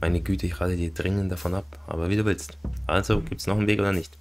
Meine Güte, ich rate dir dringend davon ab. Aber wie du willst. Also, gibt's noch einen Weg oder nicht?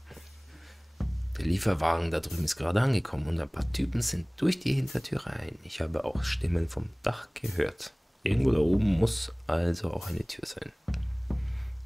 Der Lieferwagen da drüben ist gerade angekommen und ein paar Typen sind durch die Hintertür rein. Ich habe auch Stimmen vom Dach gehört. Irgendwo da oben muss also auch eine Tür sein.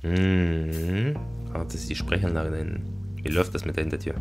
Hm, hat es die Sprechanlage denn? Wie läuft das mit der Hintertür?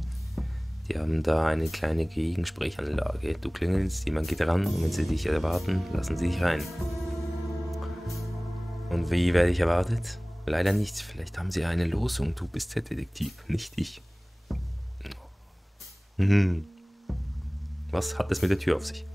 Die haben da eine kleine Gegensprechanlage. Du klingelst, jemand geht ran und wenn sie dich erwarten, lassen sie dich rein. Und wie werde ich erwartet? Leider nicht. Vielleicht haben sie eine Losung. Du bist der Detektiv, nicht ich. Hm. Was hat es mit der Tür auf sich?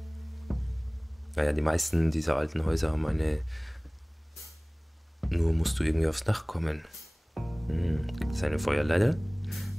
Naja, die meisten dieser alten Häuser haben eine... Nur musst du irgendwie aufs Dach kommen. Hm. Gibt es eine Feuerleiter?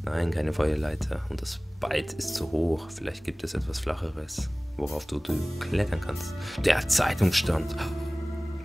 Nein, keine Feuerleiter. Und das Byte ist zu hoch. Vielleicht gibt es etwas Flacheres, worauf du, du klettern kannst. Der Zeitungsstand.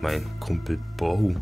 Mein Kumpel Bo.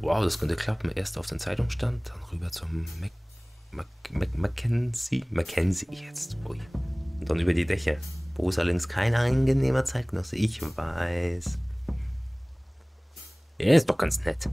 Wow, das könnte klappen. Erst auf den Zeitungsstand, dann rüber zum Mac Mac Mac Mackenzie. Mackenzie jetzt. Ui. Und dann über die Dächer. Bo ist allerdings kein angenehmer Zeitgenosse. Ich weiß. Er ist doch ganz nett.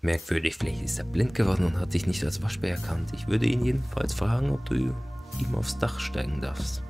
Merkwürdig, vielleicht ist er blind geworden und hat dich nicht als Waschbär erkannt. Ich würde ihn jedenfalls fragen, ob du ihm aufs Dach steigen darfst.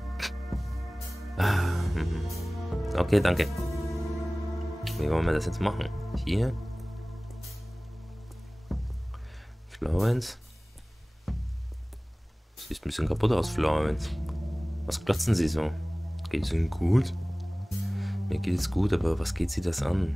Ah, okay, danke. Wie wollen wir das jetzt machen? Hier. Florence. Sieht ein bisschen kaputt aus, Florence. Was glotzen Sie so? Geht es Ihnen gut? Mir geht es gut, aber was geht Sie das an?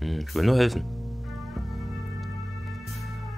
Hm, ich will nur helfen.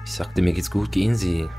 Ich sagte, mir geht's gut, gehen Sie.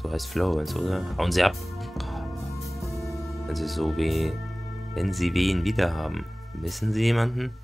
Du heißt Florence, oder? Hauen Sie ab. Wenn Sie so weh... Wenn Sie wen wieder haben. Wissen Sie jemanden?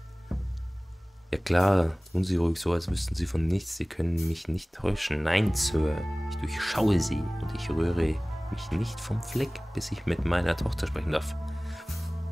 Ja klar, tun Sie ruhig so, als wüssten Sie von nichts. Sie können mich nicht täuschen. Nein, Sir. Ich durchschaue Sie und ich rühre mich nicht vom Fleck, bis ich mit meiner Tochter sprechen darf.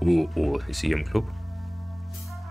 Oh, oh, ist sie im Club?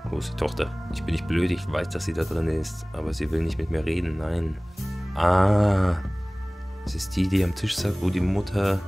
Wo ist die Tochter? Ich bin nicht blöd, ich weiß, dass sie da drin ist, aber sie will nicht mit mir reden, nein. Ah, es ist die, die am Tisch sagt, wo die Mutter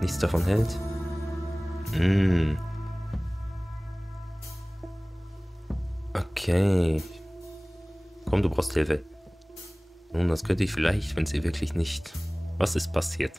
nichts davon hält. Hm. Okay. Komm, du brauchst Hilfe. Nun, das könnte ich vielleicht, wenn sie wirklich nicht... Was ist passiert?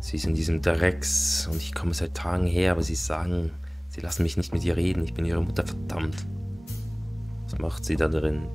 Sie ist in diesem Drecks und ich komme seit Tagen her, aber sie sagen, Sie lassen mich nicht mit ihr reden. Ich bin ihre Mutter, verdammt. Was macht sie da drin?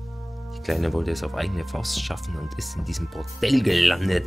Die Kleine wollte es auf eigene Faust schaffen und ist in diesem Bordell gelandet.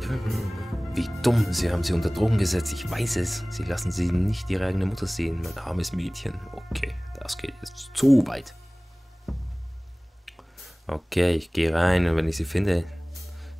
Wie dumm, sie haben sie unter Drogen gesetzt, ich weiß es. Sie lassen sie nicht ihre eigene Mutter sehen, mein armes Mädchen. Okay, das geht jetzt zu weit. Okay, ich gehe rein und wenn ich sie finde,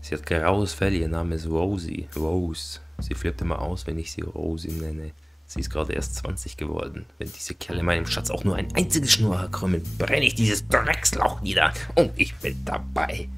sie hat graues Fell, ihr Name ist Rosie. Rose. Sie flippt immer aus, wenn ich sie Rosie nenne. Sie ist gerade erst 20 geworden. Wenn diese Kerle meinem Schatz auch nur ein einziges Schnurr krümmen, brenne ich dieses Drecksloch nieder. Und ich bin dabei.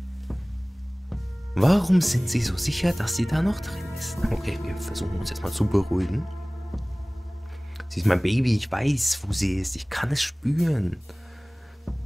Warum sind Sie so sicher, dass sie da noch drin ist? Okay, wir versuchen uns jetzt mal zu beruhigen. Sie ist mein Baby, ich weiß, wo sie ist. Ich kann es spüren.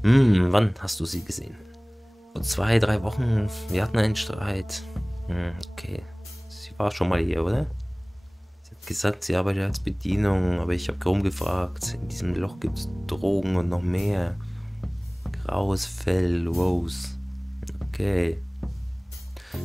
Hm, wann hast du sie gesehen? Vor zwei, drei Wochen. Wir hatten einen Streit. Hm, okay. Sie war schon mal hier, oder? gesagt, sie arbeitet als Bedienung, aber ich habe kaum gefragt. In diesem Loch gibt es Drogen und noch mehr. Graues Fell, Rose. Okay.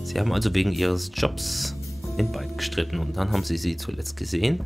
Sie haben also wegen ihres Jobs im Bike gestritten und dann haben sie sie zuletzt gesehen.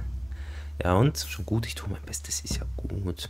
Ja und? Schon gut, ich tue mein Bestes, ist ja gut.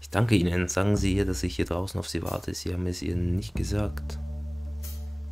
Ich danke Ihnen. Sagen Sie ihr, dass ich hier draußen auf Sie warte. Sie haben es ihr nicht gesagt.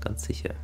Ganz sicher.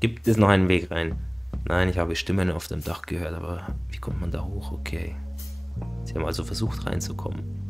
Gibt es noch einen Weg rein? Nein, ich habe Stimmen auf dem Dach gehört, aber wie kommt man da hoch? Okay. Sie haben also versucht reinzukommen.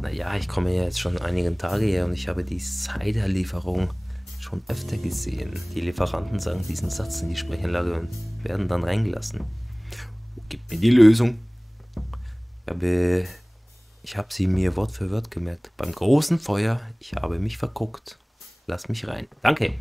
Naja, ich komme ja jetzt schon einige Tage her und ich habe die Cider-Lieferung schon öfter gesehen. Die Lieferanten sagen diesen Satz in die Sprechanlage und werden dann reingelassen. Gib mir die Lösung. Ich habe, ich habe sie mir Wort für Wort gemerkt. Beim großen Feuer, ich habe mich verguckt. Lass mich rein. Danke.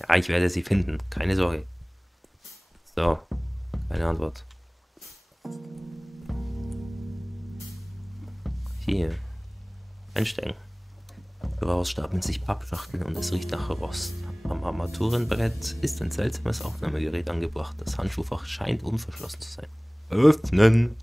Ja, ich werde sie finden. Keine Sorge. So. Keine Antwort. Hier. Einsteigen. Daraus stapeln sich Pappschachteln und es riecht nach Rost. Am Armaturenbrett ist ein seltsames Aufnahmegerät angebracht. Das Handschuhfach scheint unverschlossen zu sein. Öffnen!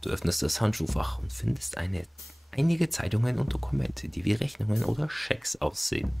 Du öffnest das Handschuhfach und findest eine, einige Zeitungen und Dokumente, die wie Rechnungen oder Schecks aussehen.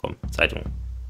Komm, Zeitung.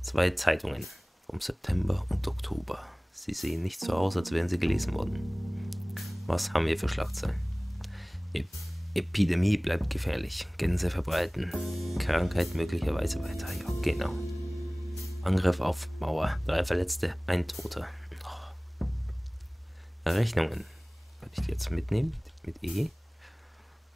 Zwei Zeitungen vom September und Oktober. Sie sehen nicht so aus, als wären sie gelesen worden. Was haben wir für Schlagzeilen? Epidemie bleibt gefährlich. Gänse verbreiten. Krankheit möglicherweise weiter. Ja, genau. Angriff auf Mauer. Drei Verletzte, ein Toter. Oh. Rechnungen. Kann ich die jetzt mitnehmen? Mit E?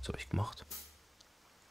Was habe ich gemacht?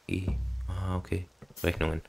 E. Ah, okay. Rechnungen.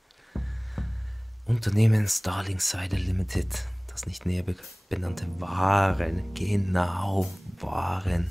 Unternehmen Starling Side Limited. Das nicht näher benannte Waren. Genau, Waren.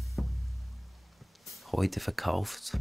Heute verkauft.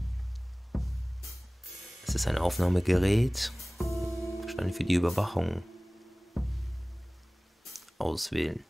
Es ist ein Aufnahmegerät. Wahrscheinlich für die Überwachung. Auswählen.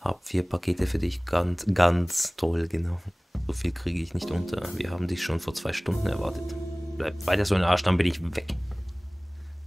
Hab vier Pakete für dich. Ganz, ganz toll, genau. So viel kriege ich nicht unter. Wir haben dich schon vor zwei Stunden erwartet. Bleib weiter so ein Arsch, dann bin ich weg.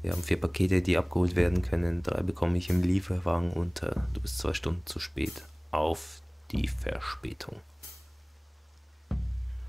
Wir haben vier Pakete, die abgeholt werden können. Drei bekomme ich im Lieferwagen unter. Du bist zwei Stunden zu spät. Auf die Verspätung.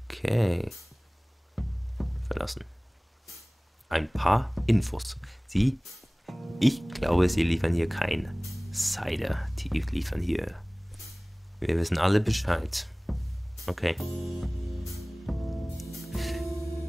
Okay. Verlassen. Ein paar Infos. Sie, ich glaube, sie liefern hier kein Cider. Die liefern hier. Wir wissen alle Bescheid. Okay.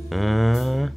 Äh,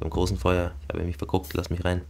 beim großen Feuer. Ich habe mich verguckt. Lass mich rein.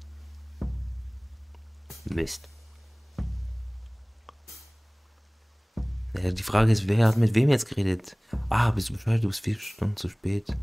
Mist. Ja, die Frage ist, wer hat mit wem jetzt geredet? Ah, bist du Bescheid? Du bist vier Stunden zu spät.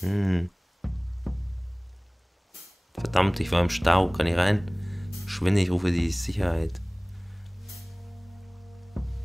Hm. Verdammt, ich war im Stau. Kann ich rein? Schwinde, ich rufe die Sicherheit.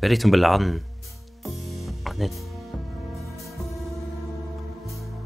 Werde ich zum Beladen. Ach, nett.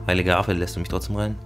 Heilige Affe, lässt du mich trotzdem rein?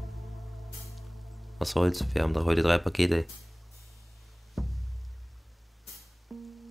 Was soll's? Wir haben da heute drei Pakete.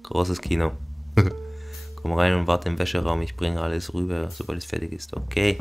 Großes Kino. Komm rein und warte im Wäscheraum. Ich bringe alles rüber, sobald es fertig ist. Okay.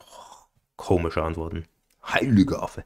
Oh, komische Antworten. Heilige Affe.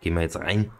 Gehen wir jetzt rein.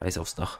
Weiß aufs Dach.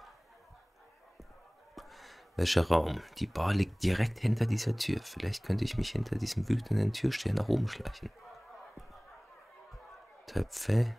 Wäscheraum. Die Bar liegt direkt hinter dieser Tür. Vielleicht könnte ich mich hinter diesem wütenden Türsteher nach oben schleichen. Töpfe.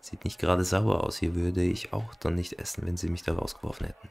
Sieht nicht gerade sauer aus. Hier würde ich auch dann nicht essen, wenn sie mich da rausgeworfen hätten.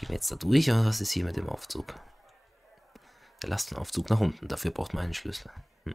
Gehen wir jetzt da durch oder was ist hier mit dem Aufzug? Der Lastenaufzug nach unten. Dafür braucht man einen Schlüssel. Hm.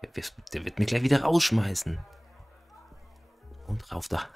Der, wird, der wird mich gleich wieder rausschmeißen. Und rauf da.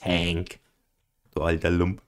Hank. Du alter Lump.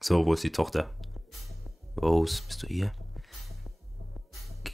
So, wo ist die Tochter? Rose, bist du hier?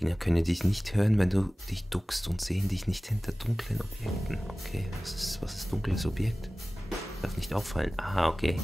Gegner können dich nicht hören, wenn du dich duckst und sehen dich nicht hinter dunklen Objekten. Okay, was ist, was ist dunkles Objekt? Darf nicht auffallen. Aha, okay.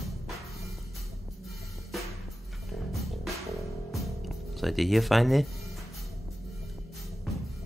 Seid ihr hier, Feinde?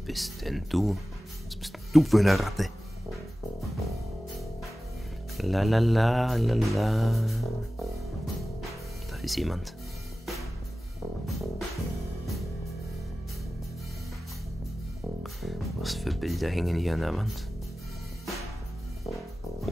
Bist denn du? Was bist du für eine Ratte? La la la la la. Da ist jemand. Was für Bilder hängen hier an der Wand?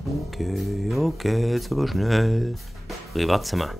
Okay, okay, jetzt aber schnell. Privatzimmer.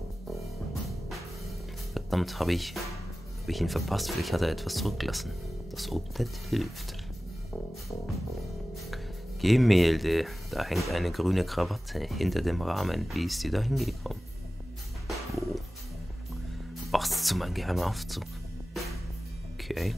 Verdammt, habe ich, hab ich ihn verpasst. Vielleicht hat er etwas zurückgelassen. Das Oblet hilft. Gemälde. Da hängt eine grüne Krawatte hinter dem Rahmen. Wie ist sie da hingekommen? Wo? Was zu meinem geheimen Aufzug? Okay.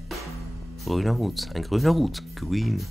Grüner Hut. Ein grüner Hut. Green.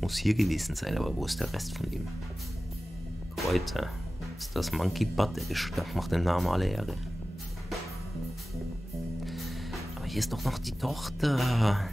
Muss hier gewesen sein, aber wo ist der Rest von ihm? Kräuter. Ist das Monkey Butt? Der Gestank macht den Namen alle Ehre. Aber hier ist doch noch die Tochter.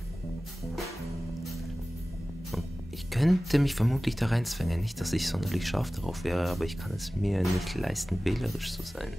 Ich könnte mich vermutlich da reinzwängen. Nicht, dass ich sonderlich scharf darauf wäre, aber ich kann es mir nicht leisten, wählerisch zu sein.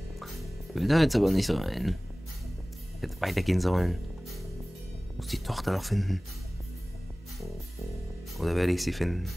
Ich will da jetzt aber nicht rein. Ich hätte weitergehen sollen. Muss die Tochter noch finden. Oder werde ich sie finden?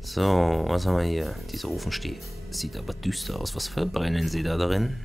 So, was haben wir hier? Dieser Ofen steht. Sieht aber düster aus. Was verbrennen sie da drin?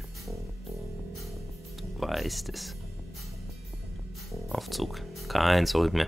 Du weißt es. Aufzug. Kein Zurück mehr.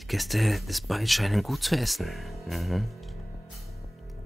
Die Gäste des Balls scheinen gut zu essen. Mhm.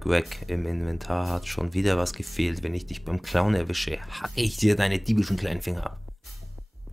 Greg, im Inventar hat schon wieder was gefehlt. Wenn ich dich beim Clown erwische, hacke ich dir deine diebischen kleinen Finger ab.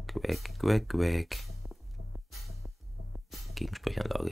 Greg, Greg, Greg. Gegensprechanlage.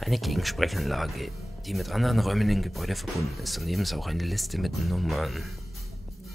Eine Gegensprechanlage, die mit anderen Räumen im Gebäude verbunden ist. Und ebenso auch eine Liste mit Nummern.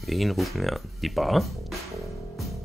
Wen rufen wir an? Die Bar?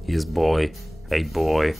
Hier ist Boy. Hey Boy.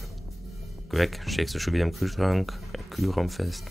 Weg, steckst du schon wieder im Kühlschrank? Kühlraum fest.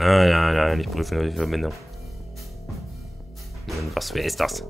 Nein, nein, nein, ich prüfe nur die Verbindung. Was, wer ist das?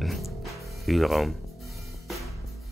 Hm. Kühlraum.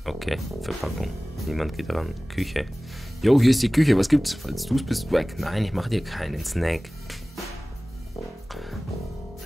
Okay, Verpackung. Niemand geht ran. Küche. Jo, hier ist die Küche. Was gibt's? Falls du es bist, weg. Nein, ich mache dir keinen Snack.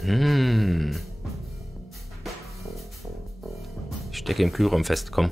Hm. Ich stecke im Kühlraum fest. Komm.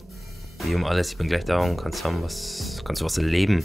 Wie um alles. Ich bin gleich da und kannst haben was. Kannst du was erleben.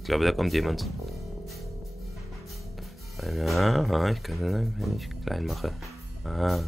Ich glaube, da kommt jemand. Ja, ich könnte, wenn ich klein mache. Ah.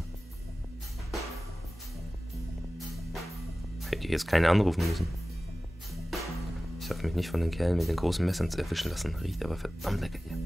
Hätte ich jetzt keine anrufen müssen. Ich darf mich nicht von den Kerlen mit den großen Messern erwischen lassen. Riecht aber verdammt lecker hier.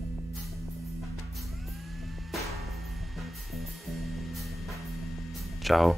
Ciao.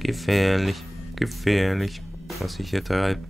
Gefährlich, gefährlich, was ich hier treibe.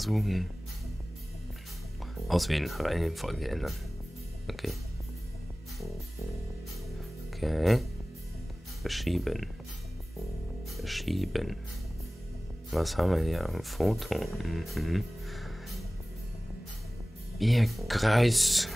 Untersuchen. Auswählen, Reihenfolge ändern. Okay. Okay. Verschieben. Verschieben. Was haben wir hier? Ein Foto. Mhm. Vier Kreis.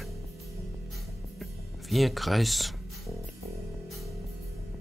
Vier Kreis.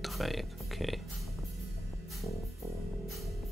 Dreieck, okay.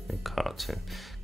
Eine Karte.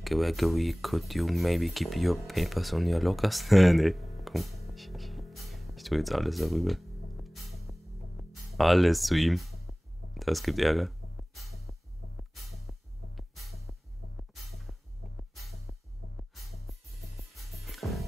Gregory, could you maybe keep your papers on your lockers? nee, komm. Ich, ich, ich tue jetzt alles darüber. Alles zu ihm. Das gibt Ärger.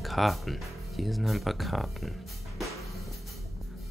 Karten. Hier sind ein paar Karten.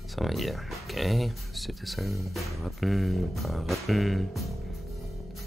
Was haben wir hier? Okay. Citizen, Ratten, ein paar Ratten.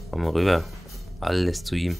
Komm mal rüber. Alles zu ihm.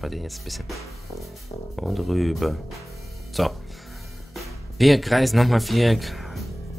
Bei denen jetzt ein bisschen. Und rüber. So. Viereck, Kreis, nochmal Viereck.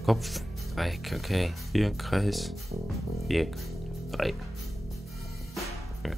Kopf, Dreieck, okay. Viereck, Kreis, Viereck, Dreieck.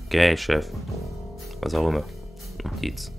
Okay, Chef. Was auch immer. Notiz.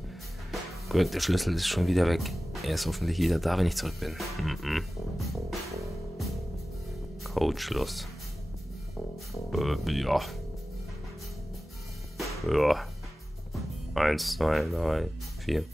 Gut, der Schlüssel ist schon wieder weg. Er ist hoffentlich wieder da, wenn ich zurück bin. Mm -mm. Codeschluss. Äh, ja. Ja. 1, 2, 3, 4.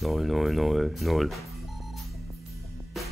0, 0, 0, 0.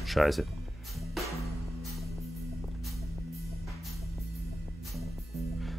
Scheiße.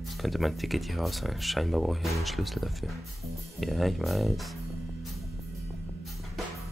Das könnte mein Ticket hier raus sein. Scheinbar brauche ich einen Schlüssel dafür. Ja, ich weiß.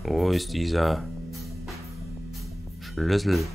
Wo ist dieser Schlüssel?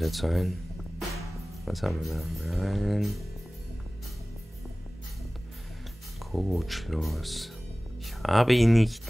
Das jetzt sein? Was haben wir da? Nein. Coachlos. Ich habe ihn nicht.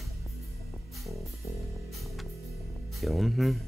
Hier unten.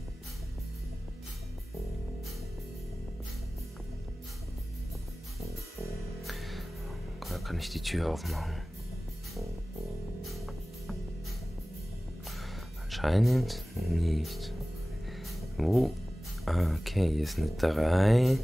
Da kann ich die Tür aufmachen. Anscheinend nicht. Wo? Okay, hier ist eine 3.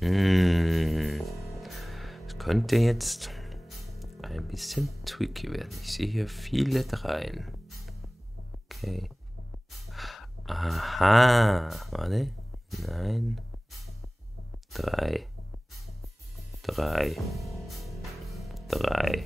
Hm. Das könnte jetzt ein bisschen tricky werden. Ich sehe hier viele Dreien. Okay. Aha. Warte. Nein. Drei. Drei. Drei.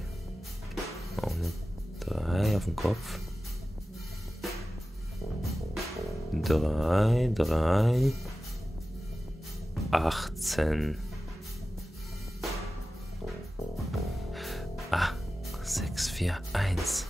Auch eine drei auf dem Kopf. Drei, drei. 18. Ah, 6, 4, 1.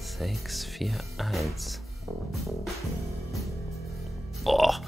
6, 4, 1. Boah.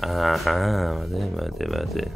Aha, warte, warte, warte.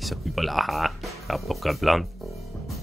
Ich sag überall, aha, hab doch keinen Plan.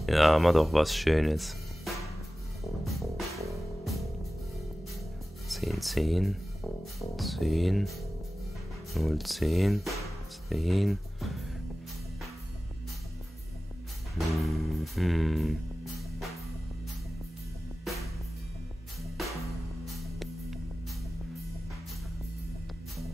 Ja, haben wir doch was Schönes. 10, 10, 10, 0, 10, 10. Hm, hm.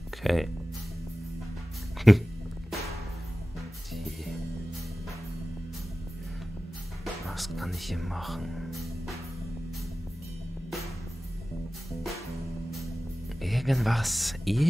Okay.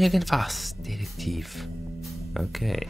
Irgendwas, Detektiv. Okay.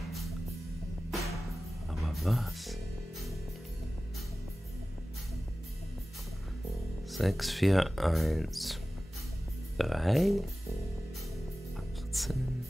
Aber was? 6, 4, 1, 3, 18.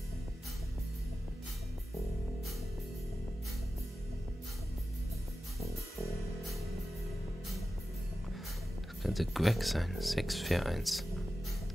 Das könnte Greg sein. 6, 4, 1.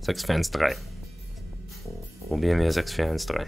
6, 4, 1, 3. Probieren wir 6, 4, 1, 3.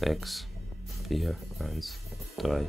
6, 4, 1, 3.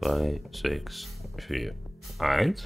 3, 6, 4, 1.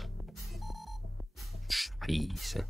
Scheiße.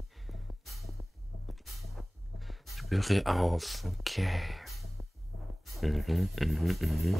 Spüre auf. Okay. Mhm, mhm, mhm.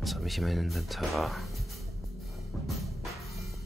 Was habe ich in meinem Inventar?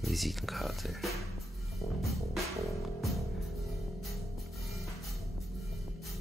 Visitenkarte.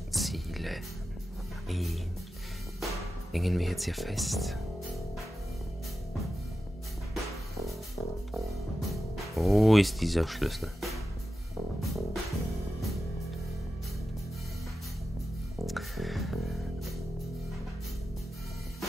Ziele. Nein. Hängen wir jetzt hier fest? Wo ist dieser Schlüssel?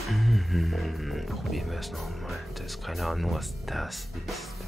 Mhm. Probieren wir es nochmal. Das ist keine Ahnung, was das ist.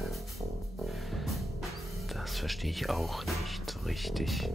Das verstehe ich auch nicht richtig.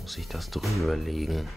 Muss ich das drüber legen?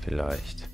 Vielleicht.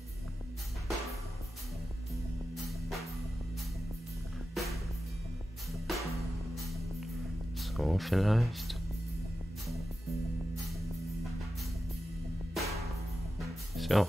So vielleicht.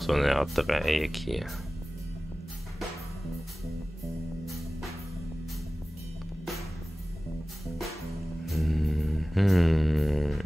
So eine Art Dreieck hier. Mhm.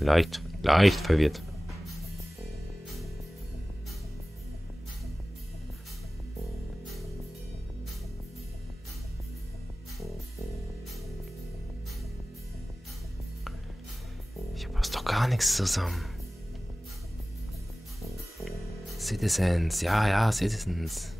Leicht, leicht verwirrt. Hier passt doch gar nichts zusammen. Citizens, ja, ja, Citizens.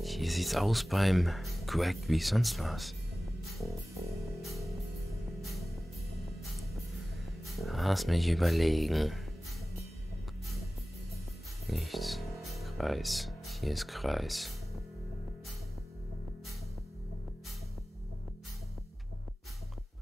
Hier sieht's aus beim Greg wie sonst was. Lass mich überlegen. Nichts. Kreis. Hier ist Kreis.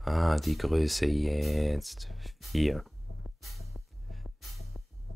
Ah, die Größe jetzt. Vier.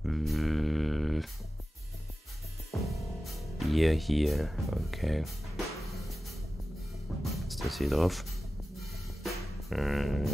Hm. Hier, hier. Okay. Ist das hier drauf? Hm,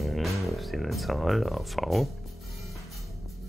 ist hier eine Zahl? AV?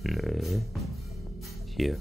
Nö. Hier.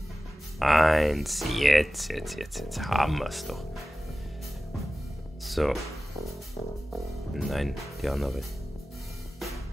Eins. Jetzt, jetzt, jetzt, jetzt haben wir es doch. So. Nein, die andere.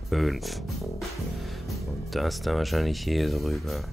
Fünf. Und das da wahrscheinlich hier drüber.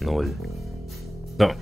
Null. So.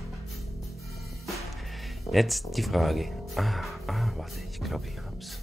Jetzt die Frage. Ah, ah, warte, ich glaube, ich hab's.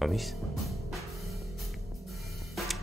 Hab ich's?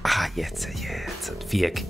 Ah, jetzt, jetzt. Viereck.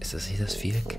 Ist das hier das Viereck?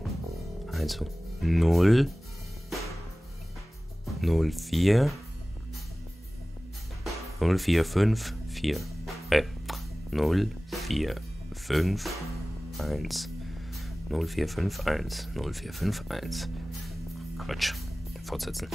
Also 0, 0, 4, 0, 4, 5, 4. Äh, 0, 4, 5, 1. 0, 4, 5, 1. 0, 4, 5, 1. Quatsch. Fortsetzen.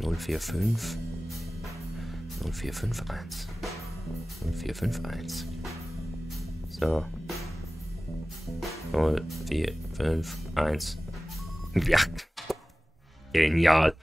0, 4, 5. 0, 4, 5, 1. 0, 4, 5, 1. So. 0, 4, 5, 1. Ja. Genial.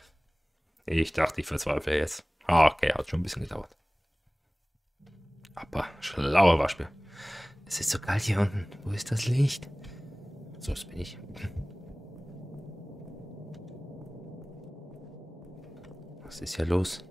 Ich dachte, ich verzweifle jetzt. Ah, okay, hat schon ein bisschen gedauert. Aber schlauer Waschbär. Es ist so kalt hier unten. Wo ist das Licht? So, das bin ich. Was ist hier los?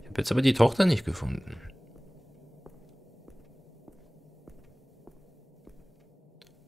Ich habe jetzt aber die Tochter nicht gefunden.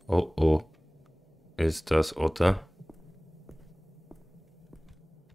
Oh oh. Ist das Otter?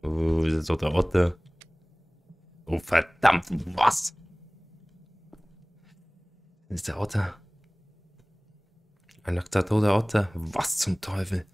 Oh, ist das Otter Otter? Oh verdammt, was? Ist der Otter? Ein nackter toter Otter? Was zum Teufel?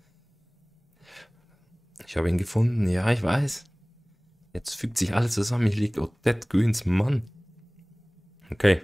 Ich habe ihn gefunden, ja, ich weiß. Jetzt fügt sich alles zusammen. Hier liegt Odette Grüns Mann. Okay,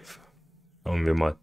schauen wir mal.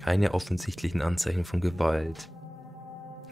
Keine offensichtlichen Anzeichen von Gewalt.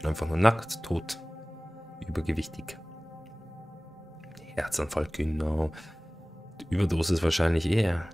Einfach nur nackt, tot, übergewichtig. Herzanfall, genau. Die Überdosis wahrscheinlich eher.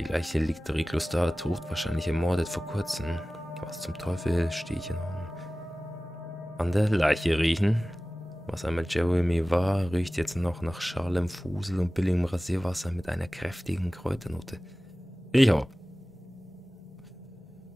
Die Leiche liegt reglos da, tot, wahrscheinlich ermordet vor kurzem. Was zum Teufel stehe ich hier noch an der Leiche riechen? Was einmal Jeremy war, riecht jetzt noch nach schalem Fusel und billigem Rasierwasser mit einer kräftigen Kräuternote. Ich hab.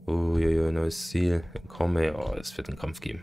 Uiuiui, neues Ziel. Komme. Oh, es wird einen Kampf geben.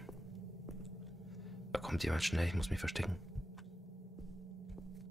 Da kommt jemand schnell, ich muss mich verstecken.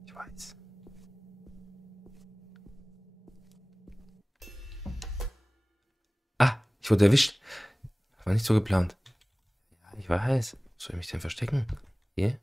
Ich weiß. Ah, ich wurde erwischt. War nicht so geplant. Ja, ich weiß. Soll ich mich denn verstecken? Hier?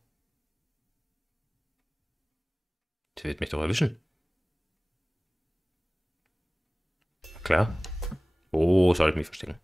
Der wird mich doch erwischen. Klar. Wo soll ich mich verstecken?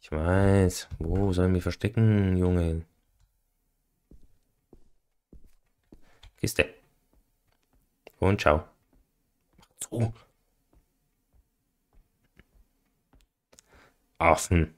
Ich weiß. Wo soll ich mich verstecken, Junge? Kiste. Und ciao. So. Affen.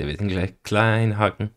Der wird ihn gleich klein hacken.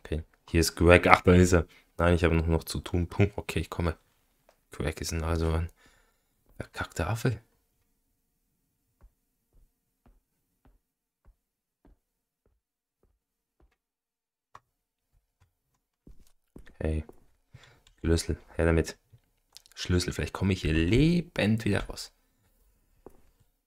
Okay, hier ist Greg. Ach, da ist er. Nein, ich habe noch, noch zu tun. Punkt. Okay, ich komme. Greg ist also ein verkackter Affe. Okay. Schlüssel. Her damit. Schlüssel. Vielleicht komme ich hier lebend wieder raus.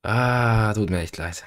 Ah, tut mir echt leid.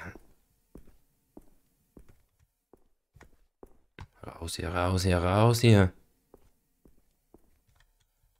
Raus hier, raus hier, raus hier.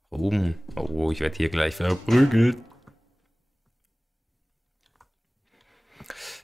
Oben. Oh, ich werde hier gleich verprügelt.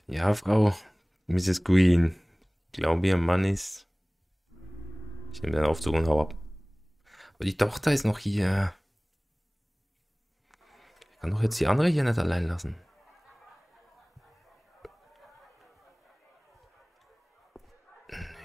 Ja, Frau Mrs. Green. Glaube, ihr Mann ist... Ich nehme den Aufzug und hau ab. Aber die Tochter ist noch hier. Ich kann doch jetzt die andere hier nicht allein lassen.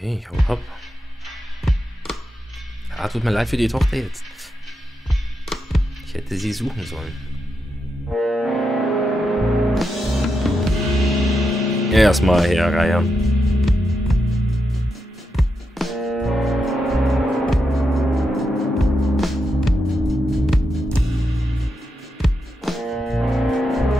Nee, hau ab. Ja, tut mir leid für die Tochter jetzt. Ich hätte sie suchen sollen. Erstmal herreiern.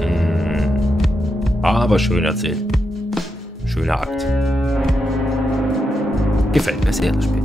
Hm. Aber schön erzählt. Schöner Akt. Gefällt mir sehr, das Spiel.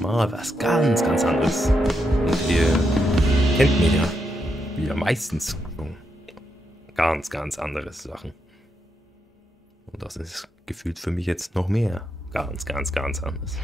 Mal was ganz, ganz anderes. Und ihr kennt mich ja. Wie ja meistens. Ganz, ganz andere Sachen. Und das ist gefühlt für mich jetzt noch mehr. Ganz, ganz, ganz anders.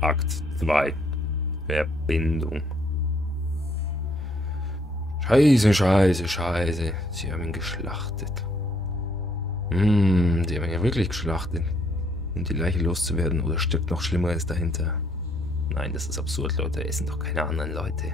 Akt 2. Verbindung. Scheiße, scheiße, scheiße. Sie haben ihn geschlachtet. Hm, sie haben ja wirklich geschlachtet. Um die Leiche loszuwerden oder steckt noch Schlimmeres dahinter? Nein, das ist absurd, Leute. Essen doch keine anderen Leute.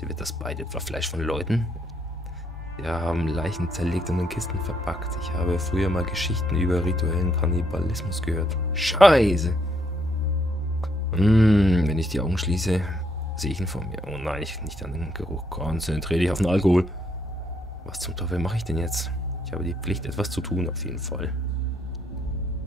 Sie wird das beide etwa Fleisch von Leuten? Wir haben Leichen zerlegt und in Kisten verpackt. Ich habe früher mal Geschichten über rituellen Kannibalismus gehört. Scheiße! Mmh, wenn ich die Augen schließe, sehe ich ihn vor mir. Oh nein, ich nicht an den Geruch. Konzentriere dich auf den Alkohol. Was zum Teufel mache ich denn jetzt? Ich habe die Pflicht, etwas zu tun, auf jeden Fall.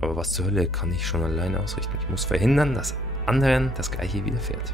Aber was zur Hölle kann ich schon alleine ausrichten? Ich muss verhindern, dass anderen das gleiche widerfährt.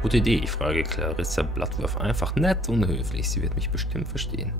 Gute Idee, ich frage Clarissa Blattwurf einfach nett und höflich. Sie wird mich bestimmt verstehen.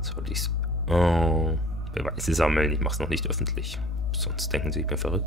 Soll ich's... Oh, Beweise sammeln, ich mach's noch nicht öffentlich. Sonst denken sie, ich bin verrückt.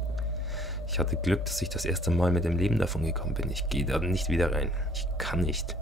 Ich hatte Glück, dass ich das erste Mal mit dem Leben davon gekommen bin. Ich gehe da nicht wieder rein. Ich kann nicht.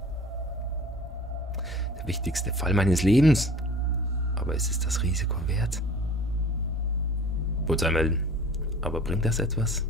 Der wichtigste Fall meines Lebens. Aber ist es das Risiko wert? Polizei melden. Aber bringt das etwas?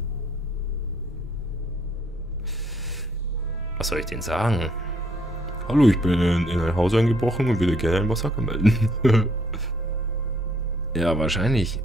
Was soll ich denn sagen? Hallo, ich bin in, in ein Haus eingebrochen und würde gerne ein Massaker melden. ja, wahrscheinlich.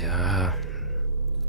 Ja.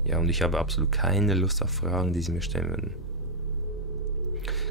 Ja, und ich habe absolut keine Lust auf Fragen, die sie mir stellen würden.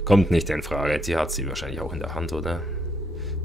Kommt nicht in Frage. Sie hat sie wahrscheinlich auch in der Hand, oder?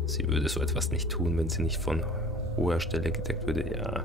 Sie würde so etwas nicht tun, wenn sie nicht von hoher Stelle gedeckt würde. Ja.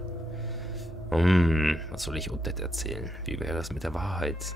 Hm, was soll ich Odette erzählen? Wie wäre es mit der Wahrheit?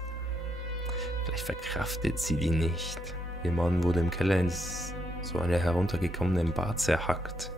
Vielleicht verkraftet sie die nicht. Ihr Mann wurde im Keller ins so eine heruntergekommene Bar zerhackt.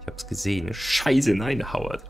Ich hab's gesehen. Scheiße, nein, Howard.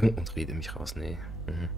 Und rede mich raus, nee. Mhm.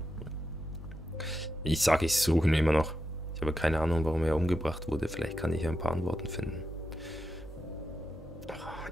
Ich sag, ich suche ihn immer noch. Ich habe keine Ahnung, warum er umgebracht wurde. Vielleicht kann ich ein paar Antworten finden.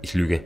Ich lüge.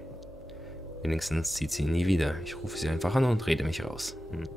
Wenigstens sieht sie ihn nie wieder. Ich rufe sie einfach an und rede mich raus. Hm.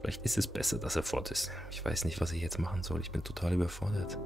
Vielleicht ist es besser, dass er fort ist. Ich weiß nicht, was ich jetzt machen soll. Ich bin total überfordert.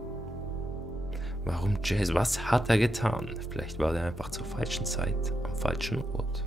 Warum Jazz? Was hat er getan? Vielleicht war er einfach zur falschen Zeit am falschen Ort.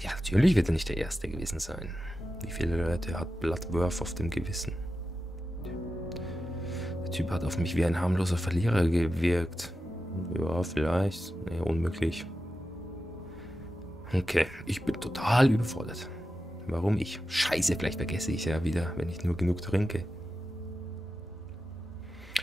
Ja, natürlich wird er nicht der Erste gewesen sein. Wie viele Leute hat Bloodworth auf dem Gewissen? Typ hat auf mich wie ein harmloser Verlierer gewirkt. Ja, vielleicht. Nee, unmöglich. Okay, ich bin total überfordert. Warum ich? Scheiße, vielleicht vergesse ich ja wieder, wenn ich nur genug trinke.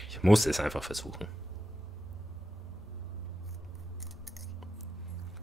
Ich muss es einfach versuchen.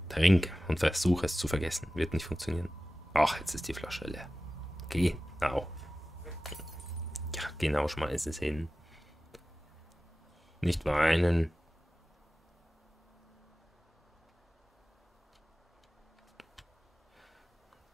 Trink und versuche es zu vergessen. Wird nicht funktionieren. Ach, jetzt ist die Flasche leer. Genau. Ja, genau, schmeiß es hin. Nicht weinen.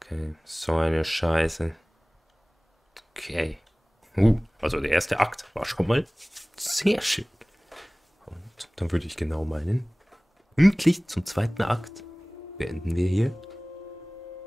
Okay, so eine Scheiße. Okay. Uh, also der erste Akt war schon mal sehr schön. Und dann würde ich genau meinen, pünktlich zum zweiten Akt beenden wir hier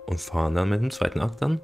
und fahren dann mit dem zweiten Akt dann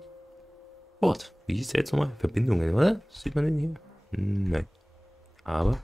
fort. Wie ist der jetzt nochmal? Verbindungen, oder? Sieht man den hier? Nein. Aber,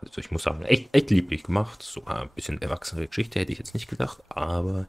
also ich muss sagen, echt, echt lieblich gemacht. So ein bisschen erwachsene Geschichte hätte ich jetzt nicht gedacht, aber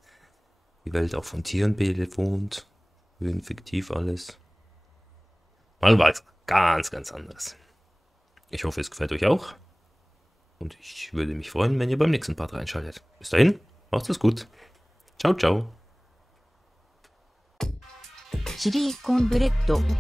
die Welt auch von Tieren bewohnt. Fiktiv alles. Mal war es ganz, ganz anderes. Ich hoffe, es gefällt euch auch. Und ich würde mich freuen, wenn ihr beim nächsten Part reinschaltet. Bis dahin, macht es gut. Ciao, ciao. チリコンブレッドブレッ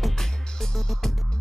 ド